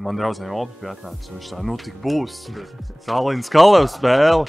man draudzene Olimps bija atnācis. Viņš tā, nu tik būs. Salīdzinājums Kalevs spēle.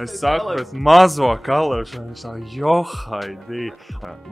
Es saku, bet mazo kalēšu. Viņš tā, johaidī.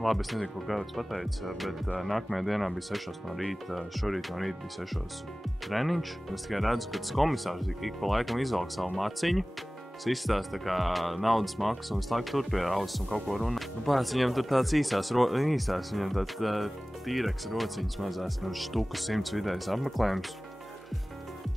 Labi, es nezinu, ko Gauts pateica, bet uh, nākamajā dienā bija 6 no rīta. Šorīt no rīta bija 6 treniņš. Es tikai redzu, ka tas komisārs ik pa laikam izvelk savu maciņu. Izstāsta naudas maksu un slēgt tur pie auss un kaut ko runā. Nu, pēc viņam tur tāds īsās, īsās viņam tāds uh, tīreks rociņas mazās, nu, štuka simts vidējais apmeklējums.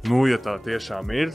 Nu, ja tā tiešām ir,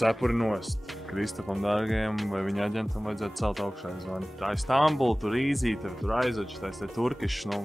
cepuri nost. Kristofam Dārgajam vai viņa aģentam vajadzētu celt augšā zvanu. Tā ir Stambula, tur īzīte, tur aizveģis, tā ir turkišs, nu,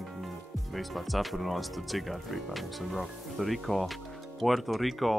vispār cepuri nost, tur cigāru pīpā mums ir braukt. Puerto Rico, Puerto Rico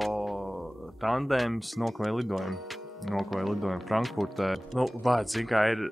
tandēms nokavēja lidojumu nokoja lidojumu Frankfurtē. Nu, Vārds, kā ir,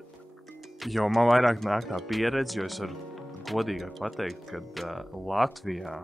jo man vairāk nāk tā pieredze, jo es varu godīgāk pateikt, ka uh, Latvijā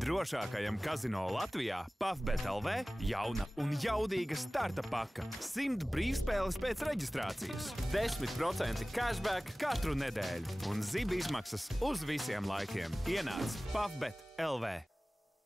Drošākajam kazino Latvijā Pafbet LV jauna un jaudīga starta paka. 100 brīvspēles pēc reģistrācijas, 10% cashback katru nedēļu un zibi izmaksas uz visiem laikiem. Ienāc Pafbet LV!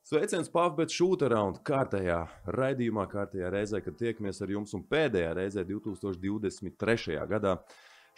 Sveiciens Pafbet šūterā un kārtējā raidījumā, kārtējā reizē, kad tiekamies ar jums un pēdējā reizē 2023. gadā.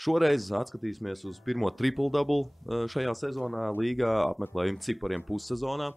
Šoreiz atskatīsimies uz pirmo triple-double eh, šajā sezonā, līgā apmeklējumu cipariem pussezonā.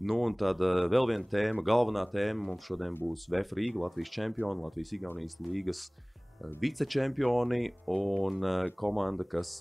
Nu, un tad eh, vēl viena tēma, galvenā tēma mums šodien būs VF Rīga, Latvijas čempioni, Latvijas-Igaunijas līgas eh, vicečempioni un komanda, kas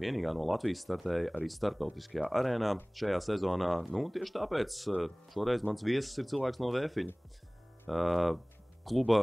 vienīgā no Latvijas startēja arī starptautiskajā arēnā šajā sezonā. Nu, tieši tāpēc šoreiz mans viesis ir cilvēks no VF. Kluba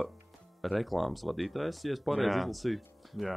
reklāmas vadītājs, ja es pareizi izlasīju.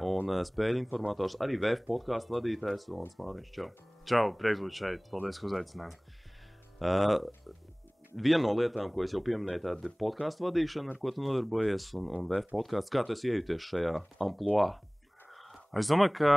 Un spēļu informators, arī VF podkāstu vadītājs Rolands Mārcis. Čau! Čau, prieks būt šeit. Paldies, ka uzaicinājāt. Uh, Viena no lietām, ko es jau pieminēju, tāda ir podkāstu vadīšana, ar ko tu nodarbojies, un, un VF podkāsts. Kā tu iejūties šajā amplitūnā? Es domāju, ka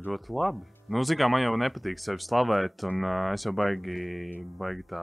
ļoti labi. Nu, Zinām, man jau nepatīk sevi slavēt, un uh, es jau baigi, baigi tā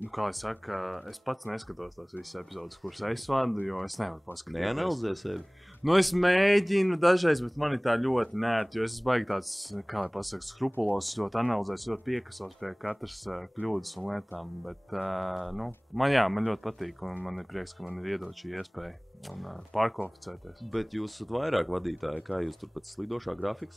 nu, kā es saku, es pats neskatos tās visas epizodes, kuras es vadu, jo es nevaru paskatīties. Neanalizē sevi. Nu, es mēģinu dažreiz, bet man ir tā ļoti nērti, jo es baigi tāds, kā lai pasakā, skrupulos, ļoti analizēs, ļoti piekasos pie katras uh, kļūdas un lietām. Bet, uh, nu, man, jā, man ļoti patīk, un man ir prieks, ka man ir iedot šī iespēja un uh, pārkvalificēties. Bet jūs esat vairāk vadītāji, kā jūs tur pēc slidošā grafika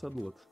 sadalāt?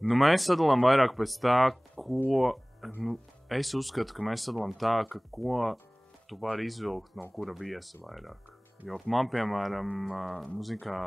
Nu, mēs sadalām vairāk pēc tā, ko. Nu, Es uzskatu, ka mēs sadalām tā, ka ko tu vari izvilkt no kura viesa vairāk. Jo man, piemēram, nu, kā,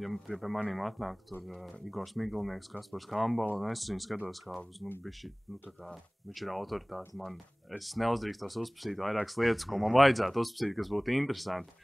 ja pie, pie maniem atnāk tur uh, Igors Miglinieks, Kaspars Kambala, un es viņu skatos kā uz, nu, bišķi, nu, kā, viņš ir autoritāte man. Es neuzdrīkstos uzprasīt vairākas lietas, ko man vajadzētu uzprasīt, kas būtu interesanti.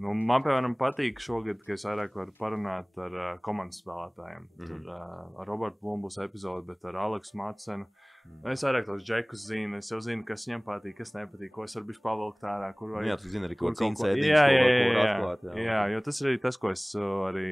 Nu, man, piemēram, patīk šogad, ka es vairāk varu parunāt ar uh, komandas spēlētājiem. Mm -hmm. Tur uh, ar Robertu Blūmbus epizodi, bet ar Aleksu Matsenu. Mm. Es vairāk tos džekus zinu. Es jau zinu, kas viņam patīk, kas nepatīk, ko es varu bijis pavilkt ārā. Kur vai... Nu jā, tu zini arī, ko cīņas ēdiņš, jā, jā, jā, jā, atklāt, jā. jā, jo tas ir arī tas, ko es uh, arī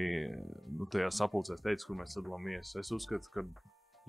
nu, tajā sapulcēs teicu, kur mēs sadalām viesus. Es uzskatu, ka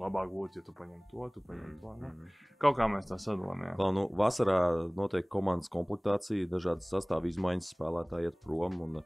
labāk būtu, ja tu paņem to, tu paņem mm. to. Ne? Mm. Kaut kā mēs tā sadalām. Jā, nu, vasarā notiek komandas komplektācija, dažādas sastāvdaļu izmaiņas, spēlētāji iet prom. Un,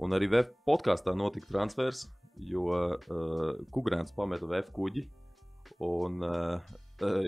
un arī VF podkāstā notika transfers, jo uh, Kungrēns pameta VF kuģi. Un, uh,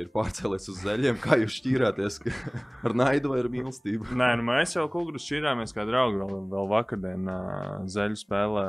ir pārcēlies uz zeļiem. Kā jūs šķīrāties ar naidu vai ar mīlestību? Nē, nu mēs jau kur šķīrāmies kā draugi. Vēl, vēl vakardien uh, zeļu spēlē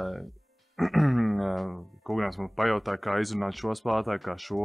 Kungs man pajautāja, kā izrunāt šo spēlētāju, kā šo.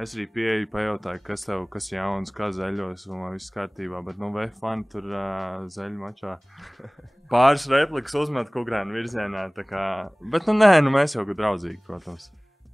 Es arī pieeju, pajautāju, kas tev kas jauns, kā zaļos, un viss kārtībā. Bet, nu, vai fani tur uh, zaļu mačā pāris replikas uzmet Kungrēnu virzienā. Kā... Bet, nu, nē, nu, mēs jau kā draudzīgi, protams.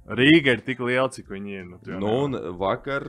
Rīga ir tik liela, cik viņi ir. Nu, nu, un vakar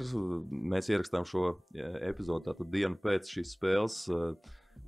mēs ierakstām šo epizodu, tātad dienu pēc šīs spēles,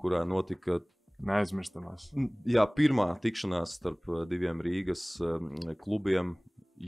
kurā notika Neaizmirstamās. Jā, pirmā tikšanās starp uh, diviem Rīgas um, klubiem,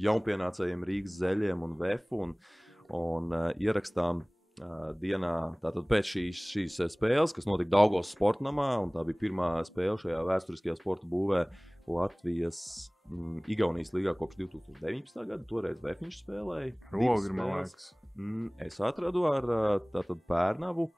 jaunpienācējiem Rīgas zeļiem un Vēfu. Un, un uh, ierakstām uh, dienā, tātad pēc šīs, šīs spēles, kas notika Daugos sportamā, un tā bija pirmā spēle šajā vēsturiskajā sporta būvē Latvijas. Mm, Igaunijas līgā kopš 2019. gada. Toreiz Vēfiņš spēlēja. Rogri, man liekas. Mm, es atradu ar tātad Pērnavu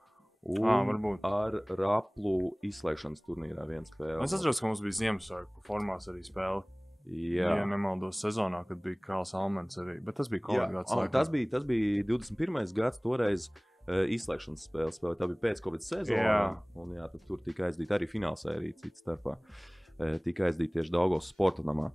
Un Ā, varbūt. ar Raplu izslēgšanas turnīrā viena spēle. Es atceros, ka mums bija Ziemassvētku formās arī spēle. Jā, Ja nemaldos sezonā, kad bija Kāls Almens arī. Bet tas bija kāds gads. Laikam. tas, bija, tas bija 21. gads, toreiz uh, izslēgšanas spēle. spēle. Tā bija pēc Covid sezona. Jā. Un, jā, tad tur tika aizdīta arī finālsērija cits starpā. Uh, tika aizdīta tieši Daugos sporta namā.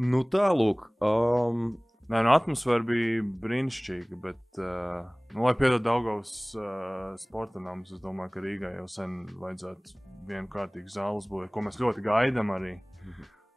Nu tālūk. Um, Nē, no atmosfēra bija brīnišķīga, bet, uh, nu, lai piedod Daugavas uh, sporta namus, es domāju, ka Rīgai jau sen vajadzētu vienu kārtīgu zāles būvēt, ko mēs ļoti gaidām arī.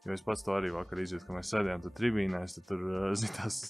Jo es pats to arī vakar izjūtu, ka mēs sēdējām tur tribīnēs, tad tur uh, zin, tās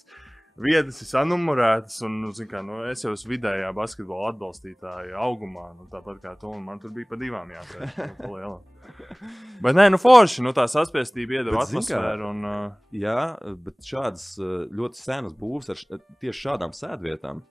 vietas ir sanumurētas, un, nu, kā, nu, es jau esmu vidējā basketbola atbalstītāja augumā, nu, tāpat kā tu, un man tur bija pa divām jāpēc. Nu. Bet nē, nu forši, nu tā saspiestība iedeva atmosfēru. Un, uh, Jā, bet šādas uh, ļoti senas būvs ar š- tieši šādām sēdvietām,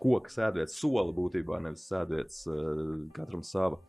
koka sēdvietas, sola būtībā nevis sēdvietas, uh, katram sava.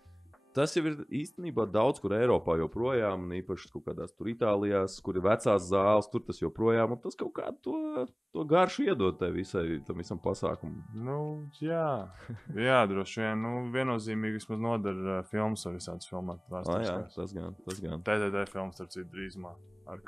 Tas jau ir īstenībā daudz, kur Eiropā joprojām, un īpaši kaut kādās tur Itālijās, kur ir vecās zāles, tur tas joprojām, un tas kaut kādu to, to garšu iedod tai visai, tam visam pasākumam. Nu, jā, jā droši vien. Nu, viennozīmīgi vismaz nodara uh, filmas vai visādas filmas. Ah, jā, tas gan, tas gan. TTT filmas, starp citu, drīzumā ar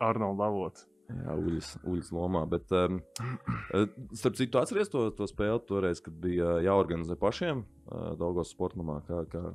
Arnoldu Lavotu. Jā, uļas, uļas lomā. Bet, um, eh, starp citu, atceries to, to spēli toreiz, kad bija jāorganizē pašiem uh, Daugos sportamā. Kā, kā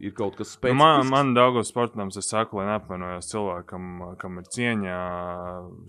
ir kaut kas Nu, specifisks. man, man Daugos sportnams, es saku, lai neapvainojos cilvēkam, kam ir cieņā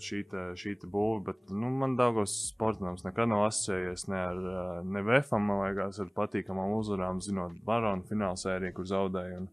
šī, būva, bet nu, man Daugos sportnams nekad nav asociējies ne ar ne VFam, man liekas, ar patīkamām uzvarām, zinot Baronu fināla sēriju, kur zaudēja. Un,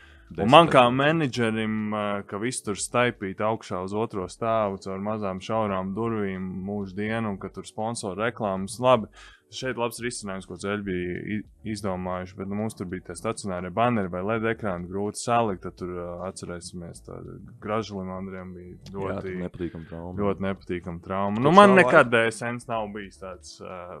Un man kā menedžerim, eh, ka viss tur staipīt augšā uz otro stāvu caur mazām šaurām durvīm mūžu dienu, un ka tur sponsori reklāmas. Labi, šeit labs risinājums, ko ceļi bija izdomājuši, bet nu, mums tur bija tie stacionārie banneri vai LED ekrāni grūti salikt. Tad tur uh, atcerēsimies, ka Gražulim Andriem bija ļoti, tur nepatīkam trauma. ļoti nepatīkama trauma. Nu, man nekad DSNs nav bijis tāds. Uh,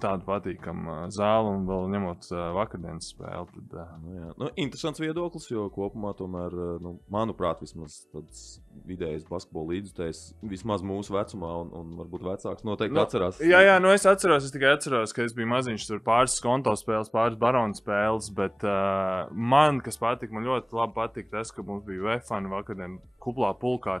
Tāda patīkama uh, zāle, un vēl ņemot uh, vakardienas spēli. Tad, uh, Nu, jā. nu, interesants viedoklis, jo kopumā, tomēr, nu, manuprāt, vismaz tāds vidējais basketbola līdzekļs, vismaz mūsu vecumā, un, un varbūt vecāks, noteikti Nu, nu, atcerās. Jā, jā, nu es atceros, es tikai atceros, ka es biju maziņš, tur pāris konto spēles, pāris baronu spēles. Bet uh, man, kas patika, man ļoti labi patika tas, ka mums bija vefani vakardien kuplā pulkā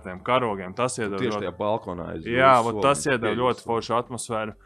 tiem karogiem. Tas iedeva ļoti, balkonā. jā, tas iedeva ļoti foršu atmosfēru.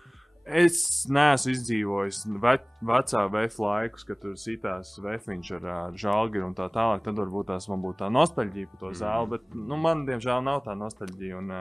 Es neesmu izdzīvojis ve vecā vefa laikus, kad tur sitās vefiņš ar, ar žāģi un tā tālāk. Tad varbūt tās man būtu tā nostalģija par to Mhm. zāli, bet nu, man, diemžēl, nav tā nostalģija. Un,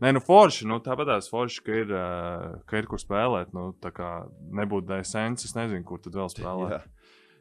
nē, nu, forši, nu, tāpat tās forši, ka ir, ka ir kur spēlēt. Nu, tā kā nebūtu DSNs, es nezinu, kur tad vēl spēlēt. Jā.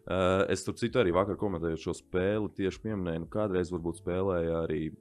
Uh, es tur citu arī vakar komentēju šo spēli. Tieši pieminēju, nu, kādreiz varbūt spēlēja arī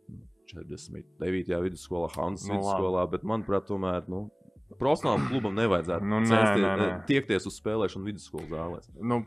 49. vidusskolā, Hansas Nu, vidusskolā, bet manuprāt, tomēr nu, profesionālam klubam nevajadzētu Nu, nē, censties, nē, nē. tiekties uz spēlēšanu vidusskolas zālēs. Nu,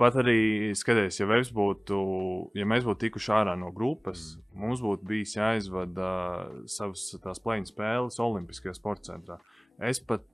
pat arī skaties, ja, būtu, ja mēs būtu tikuši ārā no grupas, mm. mums būtu bijis jāizvada savas tās plēņu spēles Olimpiskajā sporta centrā. Es pat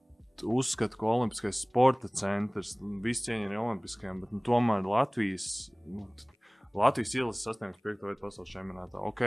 uzskatu, ka Olimpiskais sporta centrs, visi cieņi ir Olimpiskajam, bet nu, tomēr Latvijas, nu, Latvijas ielas sasniegs 5. vietu pasaules čempionātā. Ok,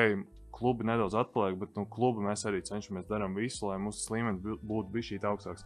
klubi nedaudz atpaliek, bet nu, klubi mēs arī cenšamies darīt visu, lai mūsu līmenis bū- būtu bijis šī augstāks.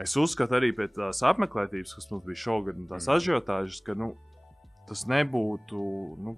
Es uzskatu arī pēc tās apmeklētības, kas mums bija šogad, un tās Mm. ažiotāžas, ka nu, tas nebūtu nu,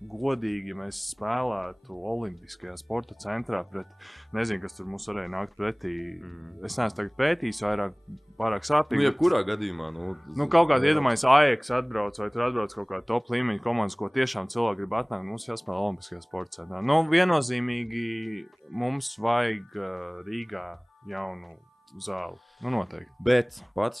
godīgi, ja mēs spēlētu Olimpiskajā sporta centrā pret, nezinu, kas tur mums varēja nākt pretī. Mm. Es neesmu pētījis vairāk, pārāk sāpīgi. Nu, bet- jebkurā gadījumā, nu, Nu, kaut kādā iedomājās, AEX atbrauc, vai tur atbrauc kaut kāda top līmeņa komanda, ko tiešām cilvēki grib atnākt. Mums jāspēlē Olimpiskajā sporta centrā. Nu, viennozīmīgi mums vajag uh, Rīgā jaunu zāli. Nu, noteikti. Bet pats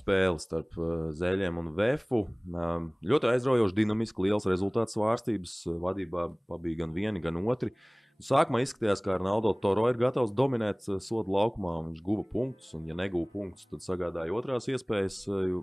spēle starp uh, Zēļiem un Vēfu um, ļoti aizraujoši, dinamiski, liels rezultāts svārstības. Uh, vadībā bija gan vieni, gan otri. Sākumā izskatījās, ka Arnaldo Toro ir gatavs dominēt uh, sodu laukumā. Viņš guva punktus, un, ja neguva punktus, tad sagādāja otrās iespējas uh,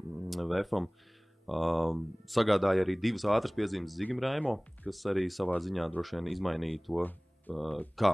Vēfam. Um, sagādāja arī divas ātras piezīmes Zigim Raimo, kas arī savā ziņā droši vien izmainīja to, kā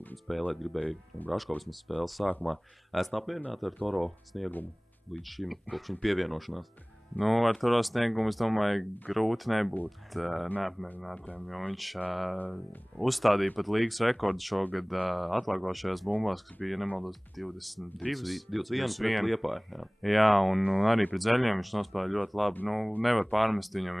spēlēt gribēja Braško vismaz spēles sākumā. Esmu apmierināts ar Toro sniegumu līdz šim, kopš viņa pievienošanās. Nu, ar to sniegumu, es domāju, grūti nebūt uh, neapmierinātiem. Viņš uh, uzstādīja pat līgas rekordu šogad uh, atlākošajās bumbās, kas bija, ja nemaldos, 22. 21 liepā. Jā. jā, un, un arī pret zeļiem viņš nospēlēja ļoti labi. Nu, nevar pārmest viņam,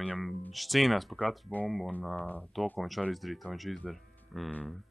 viņam viņš cīnās par katru bumbu, un uh, to, ko viņš var izdarīt, to viņš izdara. Mm.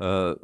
Uh,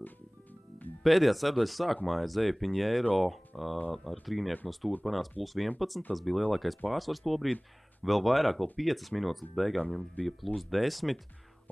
Pēdējā sērijas sākumā Zēja Piņēro uh, ar trīnieku no stūra panāca plus 11. Tas bija lielākais pārsvars to brīdi. Vēl vairāk, vēl 5 minūtes līdz beigām jums bija plus 10.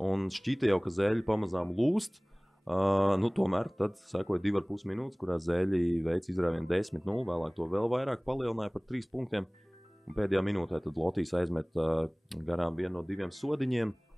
Un šķita jau, ka zēļi pamazām lūst. Uh, nu, tomēr tad sekoja 2,5 minūtes, kurā zēļi veica izrāvienu 10-0. Vēlāk to vēl vairāk palielināja par 3 punktiem. Un pēdējā minūtē Latvijas aizmet uh, garām vienu no diviem sodiņiem. Uh,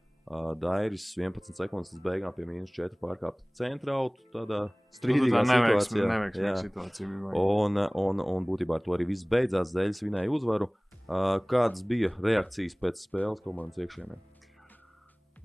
Dairis 11 sekundes līdz beigām pie mīnus 4 pārkāpa centra autu. Tādā strīdīgā nu, tā situācijā. Neveiksmīga situācija. Un, un, un būtībā ar to arī viss beidzās. Dēļas vinēja uzvaru. Uh, kādas bija reakcijas pēc spēles komandas iekšienē?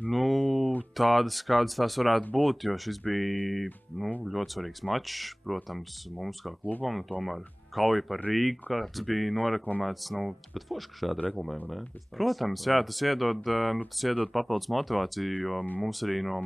Nu, tādas, kādas tās varētu būt, jo šis bija nu, ļoti svarīgs mačs. Protams, mums kā klubam, tomēr kauja par Rīgu, kāds bija noreklamēts. Nu, Bet forši, ka šāda reklamē, ne? Tas tāds, protams, jā, tas iedod, nu, tas iedod papildus motivāciju, jo mums arī no,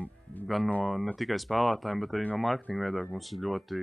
gan no ne tikai spēlētājiem, bet arī no mārketinga viedokļa mums ir ļoti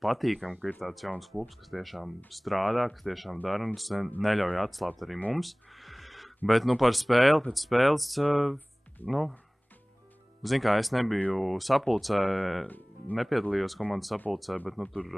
patīkami, ka ir tāds jauns klubs, kas tiešām strādā, kas tiešām dara un neļauj atslābt arī mums. Bet nu, par spēli, pēc spēles, nu, zinu, kā es nebiju sapulcē, nepiedalījos komandas sapulcē, bet nu, tur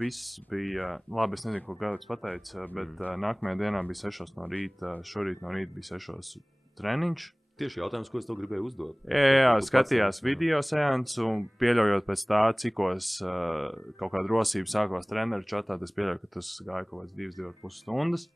viss bija labi. Es nezinu, ko Gauts pateica, bet mm. uh, nākamajā dienā bija 6 no rīta. Šorīt no rīta bija 6 treniņš. Tieši jautājums, ko es tev gribēju uzdot. Jā, jā, jā skatījās video sēnes, un pieļaujot pēc tā, cikos uh, kaut kāda rosība sākās treneru čatā, es pieļauju, ka tas gāja kaut kādas 2-2,5 stundas.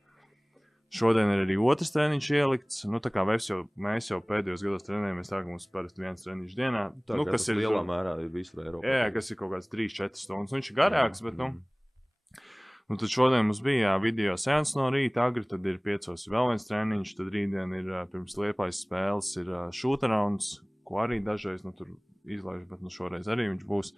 Šodien ir arī otrs treniņš ielikts. Nu, tā kā jau, mēs jau pēdējos gados trenējamies, tā ka mums parasti viens treniņš dienā. Tā, nu, kas ir lielā mērā ir visur Eiropā. Jā, kas ir kaut kāds 3-4 stundas. Viņš ir garāks, jā, bet, nu, mm. nu, tad šodien mums bija jā, video sēns no rīta, agri, tad ir piecos vēl viens treniņš, tad rītdien ir pirms liepais spēles, ir šūtarauns, ko arī dažreiz nu, tur izlaiž, bet nu, šoreiz arī viņš būs.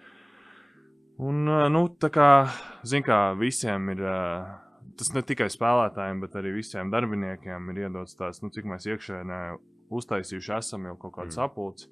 Un, nu, tā kā, zin kā, visiem ir tas ne tikai spēlētājiem, bet arī visiem darbiniekiem ir iedots tāds, nu, cik mēs iekšēnē uztaisījuši esam jau kaut kādu mm. sapulci.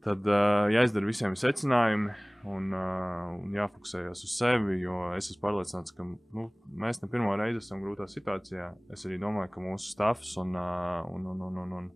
Tad uh, jāizdara visiem secinājumi un, uh, un jāfokusējas uz sevi, jo es esmu pārliecināts, ka nu, mēs ne pirmo reizi esam grūtā situācijā. Es arī domāju, ka mūsu stāvs un, uh, un, un, un, un, un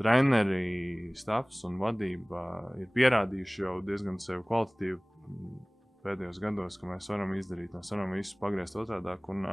treneri, stāvs un vadība ir pierādījuši jau diezgan sevi kvalitatīvi pēdējos gados, ka mēs varam izdarīt, mēs varam visu pagriezt otrādi. Un,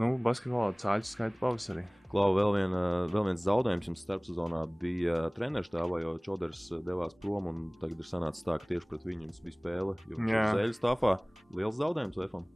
nu, basketbolā cāļu skaita pavasarī. Klau, vēl, vien, vēl viens zaudējums jums starpsezonā bija treneris tēvā, jo Čoders devās prom un tagad ir sanācis tā, ka tieši pret viņu jums bija spēle. Jā, Zēļu stāvā liels zaudējums Vēfam.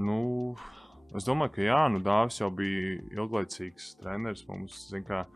Nu, es domāju, ka jā, nu Dāvis jau bija ilglaicīgs treneris mums. Zin, kā,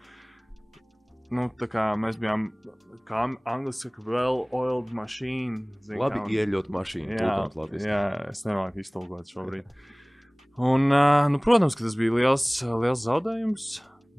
nu, mēs bijām, kā angļuiski saka, well-oiled machine. Zin, labi un... ieļot mašīnu. Jā, jā, es nevaru iztulkot šobrīd. Un, uh, nu, protams, ka tas bija liels, liels zaudējums.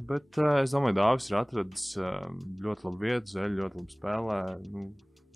Bet uh, es domāju, Dāvis ir atradis uh, ļoti labu vietu, zeļu, ļoti labu spēlē. Nu,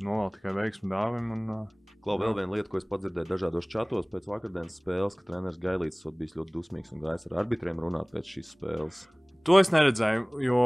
Novēl tikai veiksmu dāvim. Un, uh, Klau, vēl viena lieta, ko es dzirdēju dažādos čatos pēc vakardienas spēles, ka treneris Gailīts bija ļoti dusmīgs un gājis ar arbitriem runāt pēc šīs spēles. To es neredzēju, jo,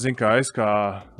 zinu, kā es kā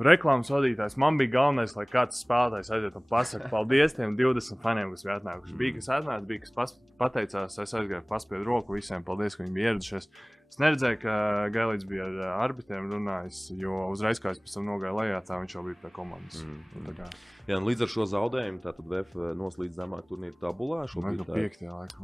reklāmas vadītājs, man bija galvenais, lai kāds spēlētājs aiziet un pasakā paldies tiem 20 faniem, kas bija atnākuši. Bija kas atnāca, bija kas pateicās, es aizgāju, paspiedu roku visiem, paldies, ka viņi bija ieradušies. Es neredzēju, ka Gailīts bija ar arbitriem runājis, jo uzreiz, kad es pēc tam nogāju lejā, tā viņš jau bija pie komandas. Mm. Kā... Jā, līdz ar šo zaudējumu tātad VF noslīd zemāk turnīra tabulā. Šobrīd tā ir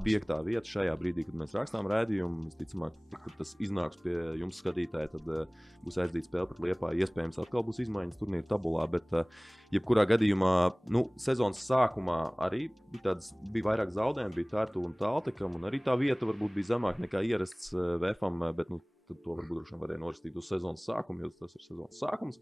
piektā vieta šajā brīdī, kad mēs rakstām rādījumu. Visticamāk, kad tas iznāks pie jums skatītāji, tad uh, būs aizdīta spēle pret Liepā. Iespējams, atkal būs izmaiņas turnīra tabulā. Bet, uh, jebkurā gadījumā, nu, sezonas sākumā arī bija, tāds, bija vairāk zaudējumu, bija Tārtu un Tāltekam, un arī tā vieta varbūt bija zemāka nekā ierasts uh, VFam. Bet, nu, to varbūt varēja norakstīt uz sezonas sākumu, jo tas ir sezonas sākums.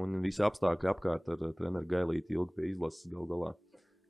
Un visi apstākļi apkārt ar treneru gailīti ilgi pie izlases gal galā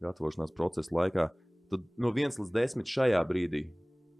gatavošanās procesa laikā. Tad no 1 līdz 10 šajā brīdī,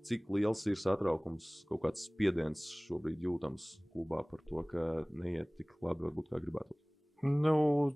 cik liels ir satraukums, kaut kāds spiediens šobrīd jūtams klubā par to, ka neiet tik labi, varbūt kā gribētu? Nu,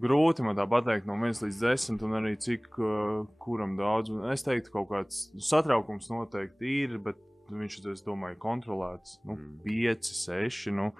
grūti man tā pateikt no 1 līdz 10, un arī cik uh, kuram daudz. Es teiktu, ka kaut kāds satraukums noteikti ir, bet viņš ir, es domāju, kontrolēts. Nu, Mm. 5, 6. Nu,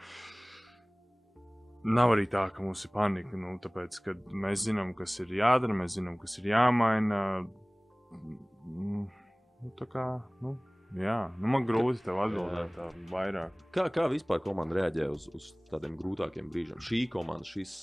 Nav arī tā, ka mums ir panika. Nu, tāpēc, kad mēs zinām, kas ir jādara, mēs zinām, kas ir jāmaina. Mm, Nu, tā kā, nu, jā, nu, man grūti tev atbildēt tā vairāk. Kā, kā vispār komanda reaģē uz, uz tādiem grūtākiem brīžiem? Šī komanda, šis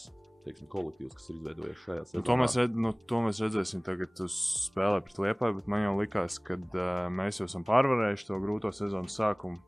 teiksim, kolektīvs, kas ir izveidojies šajā Nu, sezonā. to, mēs redz, nu, to mēs redzēsim tagad uz spēlē pret Lietuvu, bet man jau likās, ka uh, mēs jau esam pārvarējuši to grūto sezonas sākumu.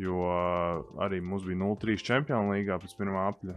Jo uh, arī mums bija 0-3 čempionu līgā pēc pirmā apļa.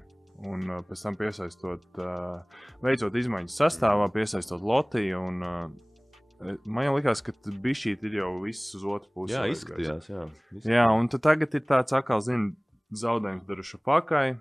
Un uh, pēc tam piesaistot, uh, veicot izmaiņas sastāvā, piesaistot Lotiju. Un, uh, man likās, ka bišķīt ir jau viss uz otru pusi. Jā, izskatījās. Jā, Jā, un tagad ir tāds atkal, zina, zaudējums darušu pakai,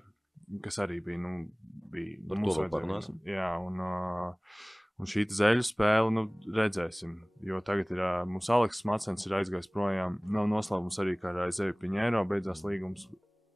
kas arī bija. Nu, bija Par mums to vēl parunāsim. Jā, un, uh, un šī zeļu spēle, nu, redzēsim. Jo tagad ir uh, mums Aleks Macens ir aizgājis projām. Nav noslēpums arī, kā ar Aizeju Piņēro beidzās līgums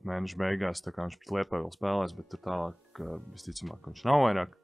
mēneša beigās. Tā kā viņš pret Liepa vēl spēlēs, bet tur tālāk uh, visticamāk viņš nav vairāk.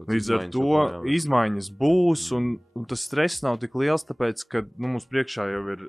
Līdz ar to ir. izmaiņas būs, un, un tas stress nav tik liels, tāpēc, ka nu, mums priekšā jau ir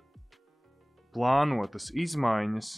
plānotas izmaiņas.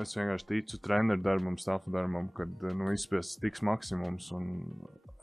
Es vienkārši ticu treneru darbam, stāfu darbam, kad nu, izspējas tiks maksimums. Un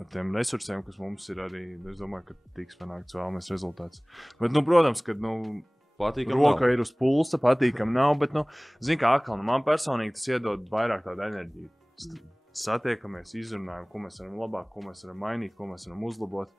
ar tiem resursiem, kas mums ir, arī es domāju, ka tiks panākts vēlamies rezultāts. Bet, nu, protams, ka nu, Patīkam roka nav. ir uz pulsa, patīkami nav. Bet, nu, zināmā kā atkal, nu, man personīgi tas iedod vairāk tādu enerģiju. St- Satiekamies, izrunājam, ko mēs varam labāk, ko mēs varam mainīt, ko mēs varam uzlabot.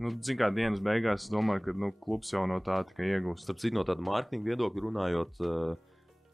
Nu, Ziniet, kā dienas beigās, es domāju, ka nu, klubs jau no tā tikai iegūst. Starp citu, no tāda mārketinga viedokļa runājot, eh,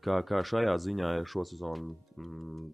kā, kā šajā ziņā ir šo sezonu, mm,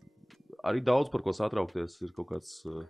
arī daudz par ko satraukties. Ir kaut kāds, eh,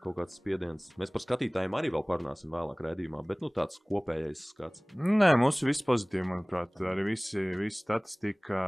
kaut kāds spiediens. Mēs par skatītājiem arī vēl parunāsim vēlāk, redzējumā, bet nu, tāds kopējais skats. Nē, mums viss pozitīvi, manuprāt. Arī visi, visi statistika,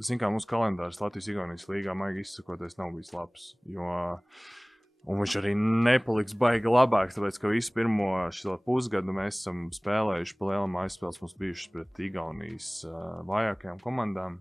zināmā kā mūsu kalendārs Latvijas-Igaunijas līgā, maigi izsakoties, nav bijis labs. Jo, un viņš arī nepaliks baigi labāks, tāpēc ka visu pirmo pusgadu mēs esam spēlējuši pa lielam aizspēles, mums bijušas pret Igaunijas uh, vājākajām komandām.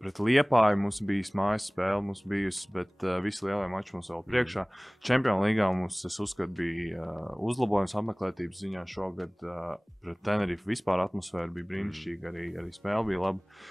Pret Liepāju mums bija mājas spēle, mums bijusi, bet uh, visi lielie mači mums vēl priekšā. Čempionu līgā mums, es uzskatu, bija uh, uzlabojums apmeklētības ziņā šogad. Uh, pret Tenerife vispār atmosfēra bija brīnišķīga, arī, arī spēle bija laba.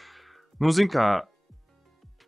Nu, zin kā,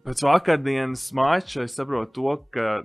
pēc vakardienas mača es saprotu to, ka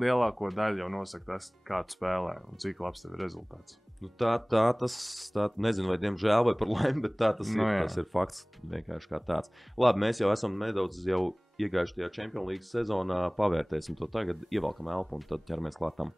lielāko daļu jau nosaka tas, kā tu spēlē un cik labs tev ir rezultāts. Nu, tā, tā tas tā, nezinu, vai diemžēl vai par laimi, bet tā tas, Nu, ir, jā. tas ir fakts. Vienkārši kā tāds. Labi, mēs jau esam nedaudz jau iegājuši tajā Champions League sezonā. Pavērtēsim to tagad, ievelkam elpu un tad ķeramies klātam.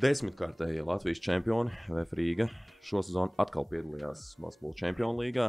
Desmitkārtējie Latvijas čempioni, VF Rīga, šo sezonu atkal piedalījās Basketbola Champions League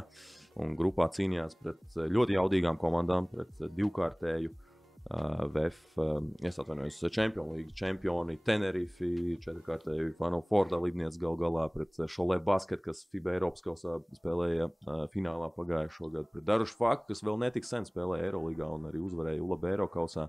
un grupā cīnījās pret eh, ļoti jaudīgām komandām, pret eh, divkārtēju uh, VF, um, es atvainojos, Champions League čempioni Tenerife, četrkārtēju Final Four dalībnieks gal galā pret eh, Šolē Basket, kas FIBA Eiropas kausā spēlēja uh, finālā pagājušo gadu pret Darušu Faku, kas vēl netik sen spēlēja Eiroligā un arī uzvarēja ULB Eirokausā.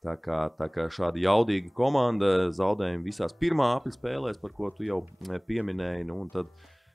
Tā kā, tā kā šāda jaudīga komanda zaudējumi visās pirmā apļa spēlēs, par ko tu jau eh, pieminēji. Nu, un tad,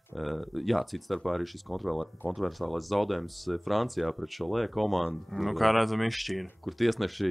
eh, jā, cits starpā arī šis kontrover- kontroversālais zaudējums eh, Francijā pret šo lēku komandu. Nu, kur, kā eh, redzam, izšķīra. kur tiesneši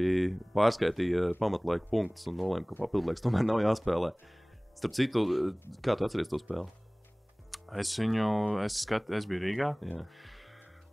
pārskaitīja pamatlaika punktus un nolēma, ka papildlaiks tomēr nav jāspēlē. Starp citu, kā tu atceries to spēli? Es viņu, es, skat, es biju Rīgā. Jā.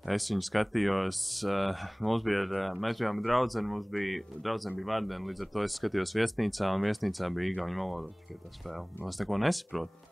Es viņu skatījos, uh, mums bija, uh, mēs bijām draugi, mums bija, draudzene bija vārdiena, līdz ar to es skatījos viesnīcā, un viesnīcā bija īgaņu valoda tikai tā spēle. Nu, es neko nesaprotu.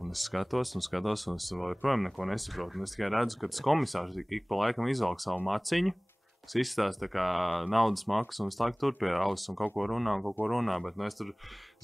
Un es skatos, un skatos, un es joprojām neko nesaprotu. Un es tikai redzu, ka tas komisārs ik, pa laikam izvelk savu maciņu, kas izstāsta kā naudas maksu, un es tā tur pie auss un kaut ko runā, un kaut ko runā. Bet nu, es tur,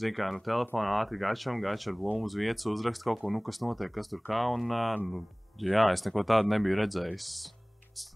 zinu, kā no telefona ātri gaišam ar blūmu uz vietas, uzrakstu kaut ko, nu, kas notiek, kas tur kā. Un, uh, nu, jā, es neko tādu nebiju redzējis.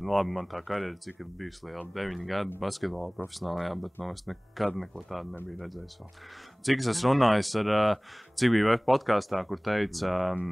Nu, Labi, man tā karjera, cik ir bijusi liela, 9 gadi basketbolā profesionālajā, bet nu, es nekad neko tādu nebiju redzējis. Vēl. Cik es esmu runājis ar CBV podkāstā, kur teica um,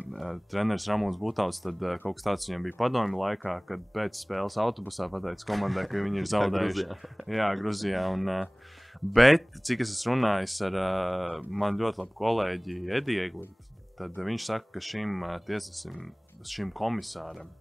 treneris Ramons Butāvs, tad uh, kaut kas tāds viņam bija padomju laikā, kad pēc spēles autobusā pateica komandai, ka viņi ir zaudējuši. Gruzijā. Jā, Grūzijā. Un, uh, bet, cik es esmu runājis ar uh, manu ļoti labu kolēģi Ediju tad viņš saka, ka šim uh, tiesnesim, šim komisāram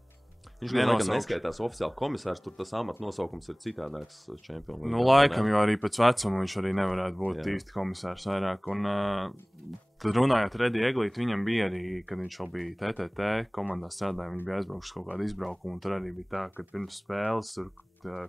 Viņš gan laikam neskaitās oficiāli komisārs, tur tas amata nosaukums ir citādāks. Čempionu Nu, laikam, jo arī pēc vecuma viņš arī nevarētu būt Jā. Īsti komisārs vairāk. Un, uh, tad runājot ar Rediju Eglītu, viņam bija arī, kad viņš vēl bija TTT komandā strādājis, viņi bija aizbraukuši uz kaut kādu izbraukumu. Tur arī bija tā, ka pirms spēles tur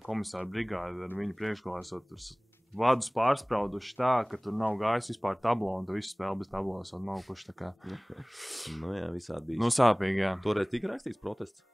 komisāra brigāde ar viņu priekšgalā esot vadus pārsprauduši tā, ka tur nav gājis vispār tablo un tu visu spēli bez tablo esot maukuši. tā kā, Nu, jā, visādi bija. Nu, sāpīgi, jā. Toreiz tika rakstīts protests.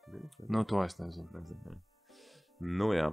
Nu, to es nezinu. Nezinu. Nu, jā.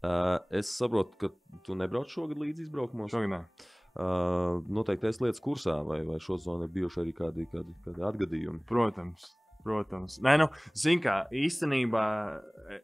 Uh, es saprotu, ka tu nebrauc šogad līdz izbraukumos. Šogad nē. Uh, noteikti es lietas kursā, vai, vai šo zonu ir bijuši arī kādi, kādi, kādi atgadījumi. Protams, protams. Nē, nu, zini, kā īstenībā e-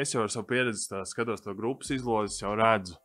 es jau ar savu pieredzi skatos to grupas izlozes, jau redzu.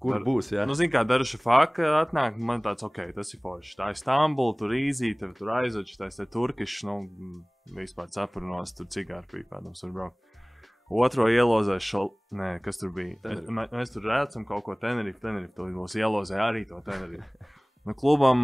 Kur Dar- būs? Jā, Nu, zini, kā dažu faktu atnāk, man tāds, ok, tas ir forši. Tā ir Stambula, tur īzī, tev tur aizveļš, tas ir turkišs, nu, vispār cepurinos, tur cigāru pīpēdams var braukt. Otro ielozē šo, nē, kas tur bija. Tenerife. Mē- Mēs tur redzam kaut ko Tenerife, Tenerife, to mūsu ielozē arī to Tenerife. Nu, klubam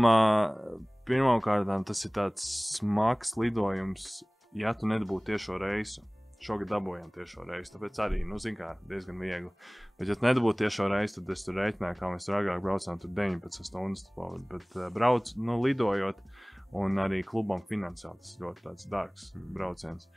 pirmkārt tas ir tāds smags lidojums, ja tu nedabūji tiešo reisu. Šogad dabūjām tiešo reisu, tāpēc arī, nu, zin kā, diezgan viegli. Bet, ja tu nedabūji tiešo reisu, tad es tur reiķināju, kā mēs tur agrāk braucām, tur 19 stundas tu pavadi. Bet, uh, brauc, nu, lidojot, un arī klubam finansiāli tas ļoti dārgs brauciens.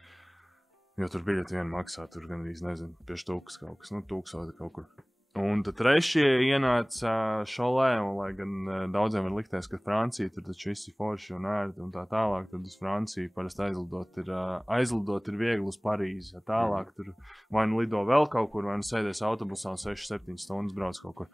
Jo tur biļeti vien maksā, tur gan arī, nezinu, pie stūkas kaut kas, nu, tūkstoši kaut kur. Un trešie ienāca šolē, un, lai gan eh, daudziem var likties, ka Francija tur taču viss ir forši un ērti un tā tālāk, tad uz Franciju parasti aizlidot ir, eh, aizlidot ir viegli uz Parīzi. Ja tālāk tur vai nu lido vēl kaut kur, vai nu sēdēs autobusā un 6-7 stundas brauc kaut kur.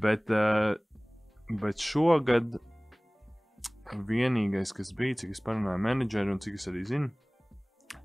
Bet, eh, bet šogad vienīgais, kas bija, cik es parunāju ar menedžeru un cik es arī zinu,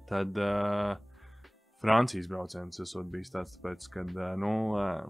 tad uh, Francijas brauciens esot bijis tāds, tāpēc, ka uh, nu,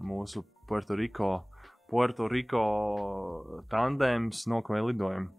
mūsu Puerto Rico, Puerto Rico tandēms nokavēja lidojumu.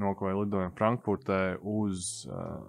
Nokavēja lidojumu Frankfurtē uz,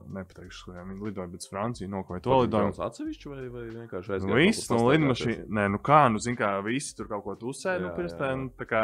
nepateikšu, kuriem viņi lidoja, bet uz Franciju nokavēja to lidojumu. brauc atsevišķi vai, vai vienkārši Nu, aizgāja? viss no lidmašīnas. Nē, nu kā, nu, zini, kā visi tur kaut ko uzsēž, nu, tam. jā. tā kā,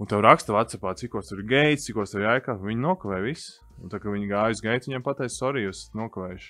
Un tev raksta Vācijā, cik tur ir gaits, cik tur ir jāiekāp. Viņi nokavēja visu. Un tā kā viņi gāja uz gaitu, viņiem pateica, sorry, jūs nokavējuši.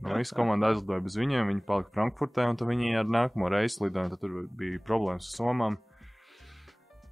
No visas komandas aizlidoja bez viņiem, viņi palika Frankfurtē, un tad viņi ar nākamo reizi lidoja. Tad tur bija problēmas ar somām.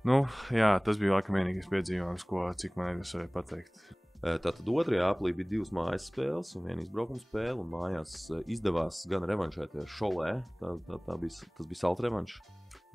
Nu, jā, tas bija laikam vienīgais piedzīvojums, ko cik man ir varēja pateikt. Tātad otrajā aplī bija divas mājas spēles un viena izbraukuma spēle. un Mājās izdevās gan revanšēties šolē, tā, tā, tā bija, tas bija salta revanš.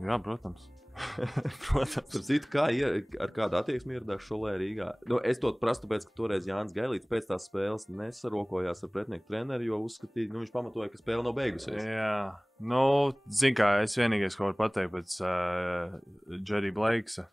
Jā, protams. protams. Citu, kā ier, ar kādu attieksmi ieradās šolē Rīgā? Nu, es to prasu, tāpēc, ka toreiz Jānis Gailīts pēc tās spēles nesarokojās ar pretinieku treneru, jo uzskatīja, nu, viņš pamatoja, ka spēle nav beigusies. Jā, nu, zinu, kā es vienīgais, ko varu pateikt pēc uh, Jerry Blakesa.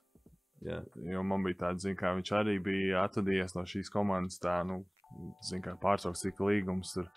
Jā. Jo man bija tāds, zin, kā viņš arī bija atvadījies no šīs komandas, tā, nu, zin, kā pārtraukts tika līgums tur.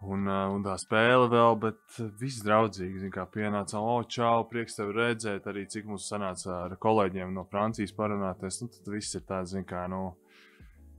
Un, un tā spēle vēl, bet viss draudzīgi, kā pienāca, o, čau, prieks tevi redzēt, arī cik mums sanāca ar kolēģiem no Francijas parunāties. Nu, tad viss ir tāds, kā, nu,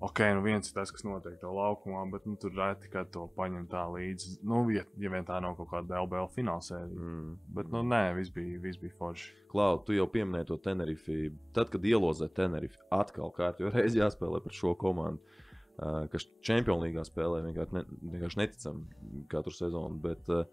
ok, nu viens ir tas, kas notiek to laukumā, bet nu, tur reti, kad to paņem tā līdzi. Nu, ja, ja vien tā nav kaut kāda LBL finālsērija. Mm. Bet, nu, nē, viss bija, viss bija forši. Klau, tu jau pieminēji to Tenerife. Tad, kad ielozē Tenerife, atkal kārtībā reiz jāspēlē par šo komandu. Uh, kas Champions League spēlē vienkārši, ne, vienkārši neticam katru sezonu. Bet, uh,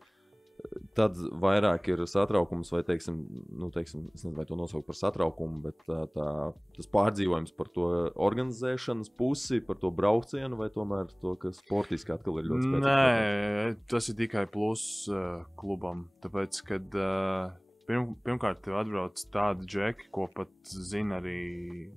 Tad vairāk ir satraukums, vai teiksim, nu, teiksim, es nezinu, vai to nosaukt par satraukumu, bet tā, tā, tas pārdzīvojums par to organizēšanas pusi, par to braucienu, vai tomēr to, ka sportiski atkal ir ļoti spēcīgs. Nē, tas ir tikai pluss uh, klubam. Tāpēc, kad uh, pirm, pirmkārt tev atbrauc tādi džeki, ko pat zina arī,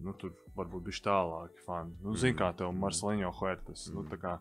nu, tur varbūt bija tālāki fani. Nu, zini, kā tev Marcelino Huertas. Nu, tā kā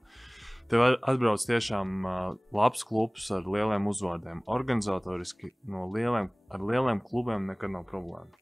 tev atbrauc tiešām uh, labs klubs ar lieliem uzvārdiem. Organizatoriski no lieliem, ar lieliem klubiem nekad nav problēma.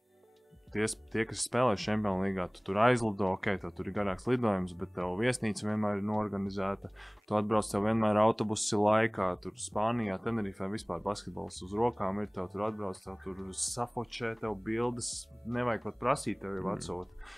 Tie, tie kas spēlē Champions League, tu tur aizlido, ok, tev tur ir garāks lidojums, bet tev viesnīca vienmēr ir norganizēta. Tu atbrauc, tev vienmēr autobusi laikā, tur Spānijā, Tenerifē vispār basketbols uz rokām ir. Tev tur atbrauc, tev tur safočē, tev bildes, nevajag pat prasīt, tev jau atsūt.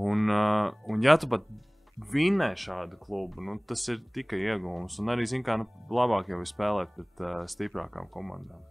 Un, uh, un ja tu pat vinnē šādu klubu, nu, tas ir tikai iegūms. Un arī, zin kā, nu, labāk jau ir spēlēt pret uh, stiprākām komandām.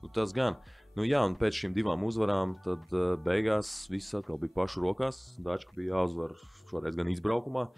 Nu, tas gan. Nu, jā, un pēc šīm divām uzvarām, tad uh, beigās viss atkal bija pašu rokās. Dāčka bija jāuzvar šoreiz gan izbraukumā.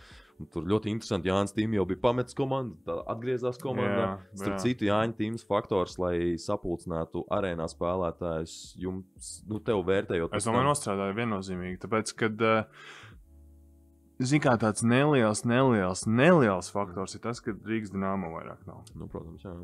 Un tur ļoti interesanti, Jānis Tīms jau bija pametis komandu, tad atgriezās komandā. Jā, Starp jā. citu, Jānis Tīms faktors, lai sapulcinātu arēnā spēlētājus, jums, nu, tev vērtējot. Es domāju, nostrādāju viennozīmīgi. Tāpēc, kad Ziniet, kā tāds neliels, neliels, neliels faktors ir tas, ka Rīgas dīnāma vairāk nav. Nu, protams, jā.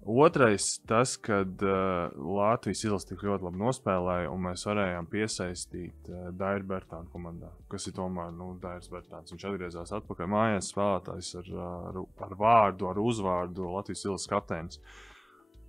Otrais, tas, ka uh, Latvijas izlase tik ļoti labi nospēlēja, un mēs varējām piesaistīt uh, Dairu Bērtānu komandā, kas ir tomēr nu, Dairs Bērtāns. Viņš atgriezās atpakaļ mājās, spēlētājs ar, ar, ar vārdu, ar uzvārdu Latvijas izlases kapteinis.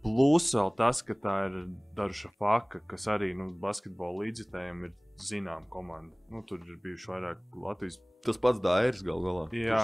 Plus vēl tas, ka tā ir Daruša Faka, kas arī nu, basketbola līdzjutējiem ir zināma komanda. Nu, tur ir bijuši vairāk Latvijas Tas pats Dairis gal galā. Jā.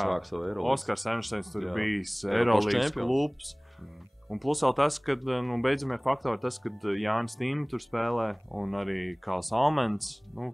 Oskars Emersteins tur Jā. bijis Eiropas čempions. klubs. Mm. Un plus vēl tas, ka nu, beidzamie faktori, tas, ka Jānis Tīms tur spēlē un arī Kāls Almens. Nu,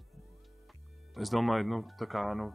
es domāju, nu, tā kā nu,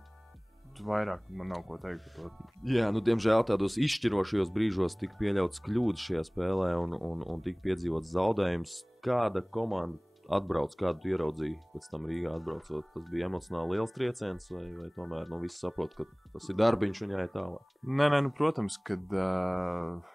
vairāk man nav ko teikt par to. Jā, nu, diemžēl tādos izšķirošajos brīžos tika pieļauts kļūdas šajā spēlē un, un, un tika piedzīvots zaudējums. Kāda komanda atbrauc, kādu tu ieraudzīji pēc tam Rīgā atbraucot? Tas bija emocionāli liels trieciens, vai, vai tomēr nu, viss saprot, ka tas ir darbiņš un jāiet tālāk? Nē, nē, nu, protams, ka. Uh,